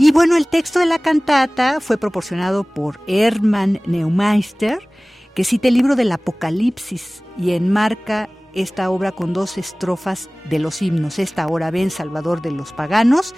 Y bueno, el texto de la cantata fue proporcionado por Hermann Neumeister, que cita el libro del Apocalipsis y enmarca esta obra con dos estrofas de los himnos. Esta Ahora ven Salvador de los Paganos,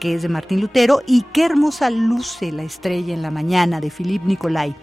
que es de Martín Lutero, y Qué hermosa luce la estrella en la mañana de Philippe Nicolai.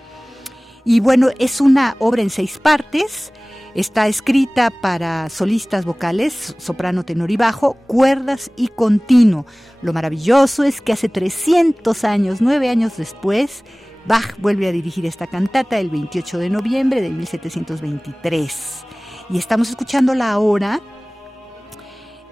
Y bueno, es una obra en seis partes. Está escrita para solistas vocales, soprano, tenor y bajo, cuerdas y continuo. Lo maravilloso es que hace 300 años, nueve años después, Bach vuelve a dirigir esta cantata el 28 de noviembre de 1723. Y estamos escuchándola ahora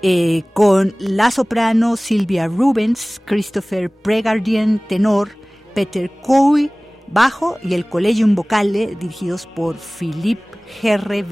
eh, con la soprano Silvia Rubens, Christopher Pregardian, tenor, Peter Coy, bajo y el Collegium Vocale dirigidos por Philippe Gerre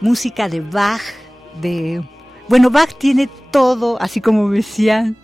Música de Bach, de... Bueno, Bach tiene todo, así como decían,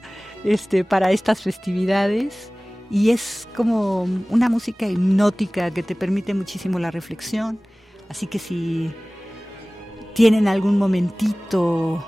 este, para estas festividades y es como una música hipnótica que te permite muchísimo la reflexión. Así que si tienen algún momentito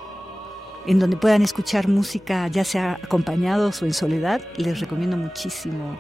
en donde puedan escuchar música, ya sea acompañados o en soledad, les recomiendo muchísimo.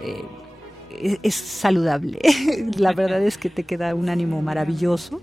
Eh, es, saludable. La verdad es que te queda un ánimo maravilloso.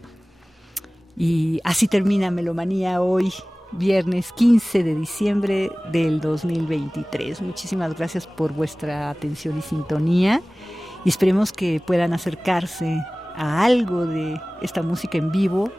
Y así termina Melomanía hoy, viernes 15 de diciembre del 2023. Muchísimas gracias por vuestra atención y sintonía. Y esperemos que puedan acercarse a algo de esta música en vivo.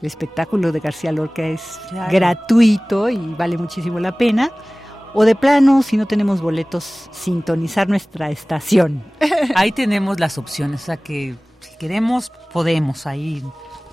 El espectáculo de García Lorca es gratuito y vale muchísimo la pena o de plano, si no tenemos boletos, sintonizar nuestra estación. Ahí tenemos las opciones, o sea que si queremos, podemos, ahí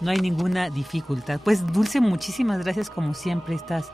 no hay ninguna dificultad. Pues Dulce, muchísimas gracias como siempre, estas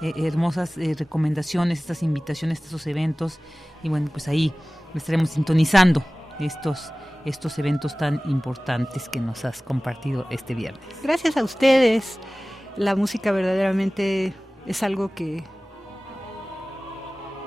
eh, hermosas eh, recomendaciones, estas invitaciones, estos eventos, y bueno, pues ahí estaremos sintonizando estos estos eventos tan importantes que nos has compartido este viernes. Gracias a ustedes. La música verdaderamente es algo que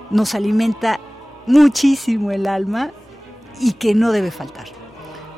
nos alimenta muchísimo el alma y que no debe faltar.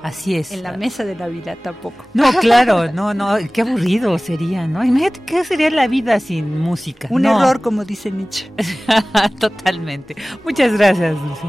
Así es. En la mesa de Navidad tampoco. No, claro, no, no, qué aburrido sería, ¿no? Imagínate qué sería la vida sin música. Un error, como dice Nietzsche. Totalmente. Muchas gracias, Dulce.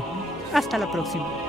Hasta la próxima.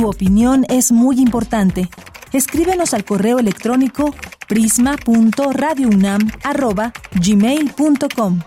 Tu opinión es muy importante. Escríbenos al correo electrónico prisma.radiounam@gmail.com.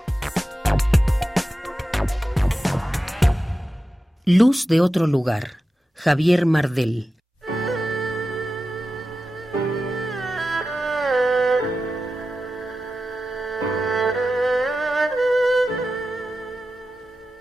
Luz de otro lugar. Javier Mardel.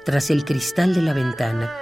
Tras el cristal de la ventana,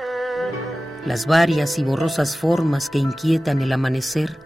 las varias y borrosas formas que inquietan el amanecer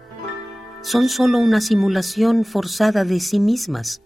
son sólo una simulación forzada de sí mismas,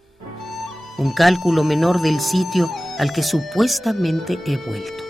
un cálculo menor del sitio al que supuestamente he vuelto.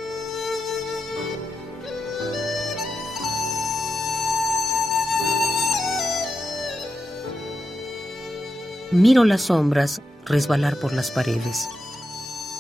Miro las sombras resbalar por las paredes.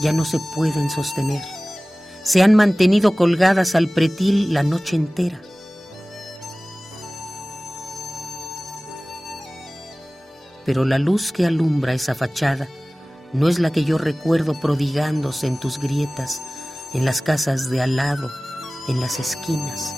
Ya no se pueden sostener se han mantenido colgadas al pretil la noche entera. Pero la luz que alumbra esa fachada no es la que yo recuerdo prodigándose en tus grietas, en las casas de al lado, en las esquinas.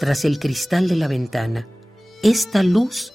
Tras el cristal de la ventana, esta luz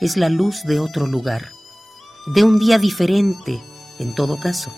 es la luz de otro lugar, de un día diferente, en todo caso.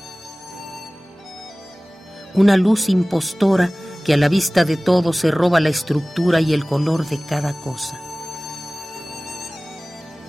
Una luz impostora que a la vista de todos se roba la estructura y el color de cada cosa.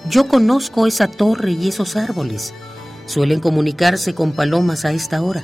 Yo conozco esa torre y esos árboles. Suelen comunicarse con palomas a esta hora.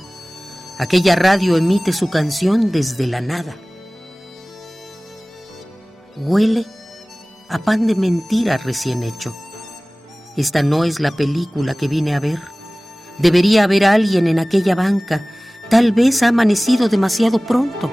Aquella radio emite su canción desde la nada. Huele a pan de mentira recién hecho. Esta no es la película que vine a ver. Debería haber alguien en aquella banca. Tal vez ha amanecido demasiado pronto.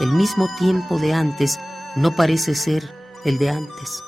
El mismo tiempo de antes no parece ser el de antes.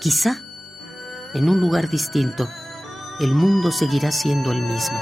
Quizá, en un lugar distinto, el mundo seguirá siendo el mismo.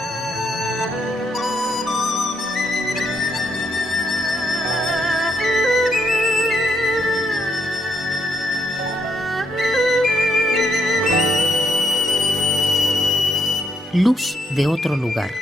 Luz de otro lugar.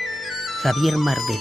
Javier Mardel.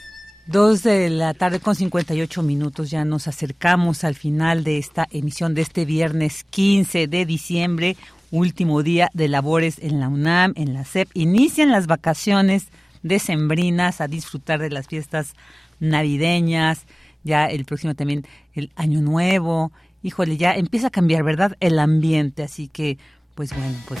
Dos de la tarde con 58 minutos, ya nos acercamos al final de esta emisión de este viernes 15 de diciembre, último día de labores en la UNAM, en la SEP. Inician las vacaciones decembrinas a disfrutar de las fiestas navideñas, ya el próximo también el Año Nuevo. Híjole, ya empieza a cambiar, ¿verdad? El ambiente, así que, pues bueno, pues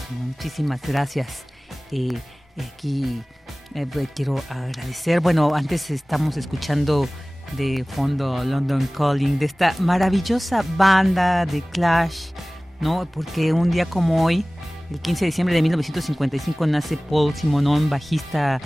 muchísimas gracias. Eh, aquí eh, pues, quiero agradecer, bueno, antes estamos escuchando de fondo London Calling, de esta maravillosa banda de Clash, ¿no? Porque un día como hoy, el 15 de diciembre de 1955, nace Paul Simonon, bajista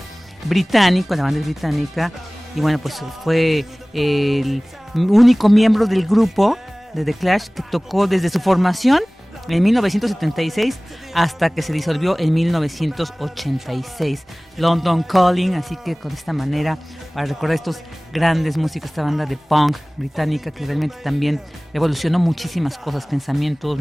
británico, la banda es británica, y bueno, pues fue el único miembro del grupo de The Clash que tocó desde su formación en 1976 hasta que se disolvió en 1986. London Calling, así que con esta manera, para recordar estos grandes músicos, esta banda de punk británica que realmente también evolucionó muchísimas cosas, pensamientos,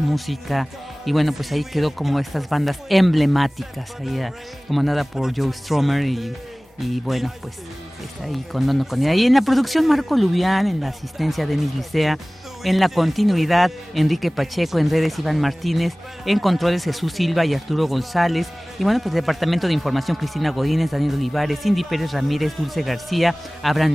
música, y bueno, pues ahí quedó como estas bandas emblemáticas, ahí eh, comandada por Joe Stromer y y bueno, pues está ahí con Dono con Ahí en la producción Marco Lubián, en la asistencia Denis Licea, en la continuidad, Enrique Pacheco, en redes Iván Martínez, en controles Jesús Silva y Arturo González. Y bueno, pues Departamento de Información Cristina Godínez, Daniel Olivares, Cindy Pérez Ramírez, Dulce García, Abraham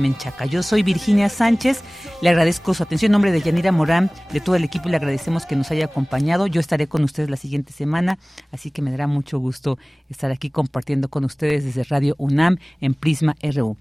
Menchaca. Yo soy Virginia Sánchez, le agradezco su atención en nombre de Yanira Morán, de todo el equipo, le agradecemos que nos haya acompañado. Yo estaré con ustedes la siguiente semana, así que me dará mucho gusto estar aquí compartiendo con ustedes desde Radio UNAM en Prisma RU.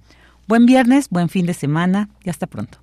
Buen viernes, buen fin de semana y hasta pronto.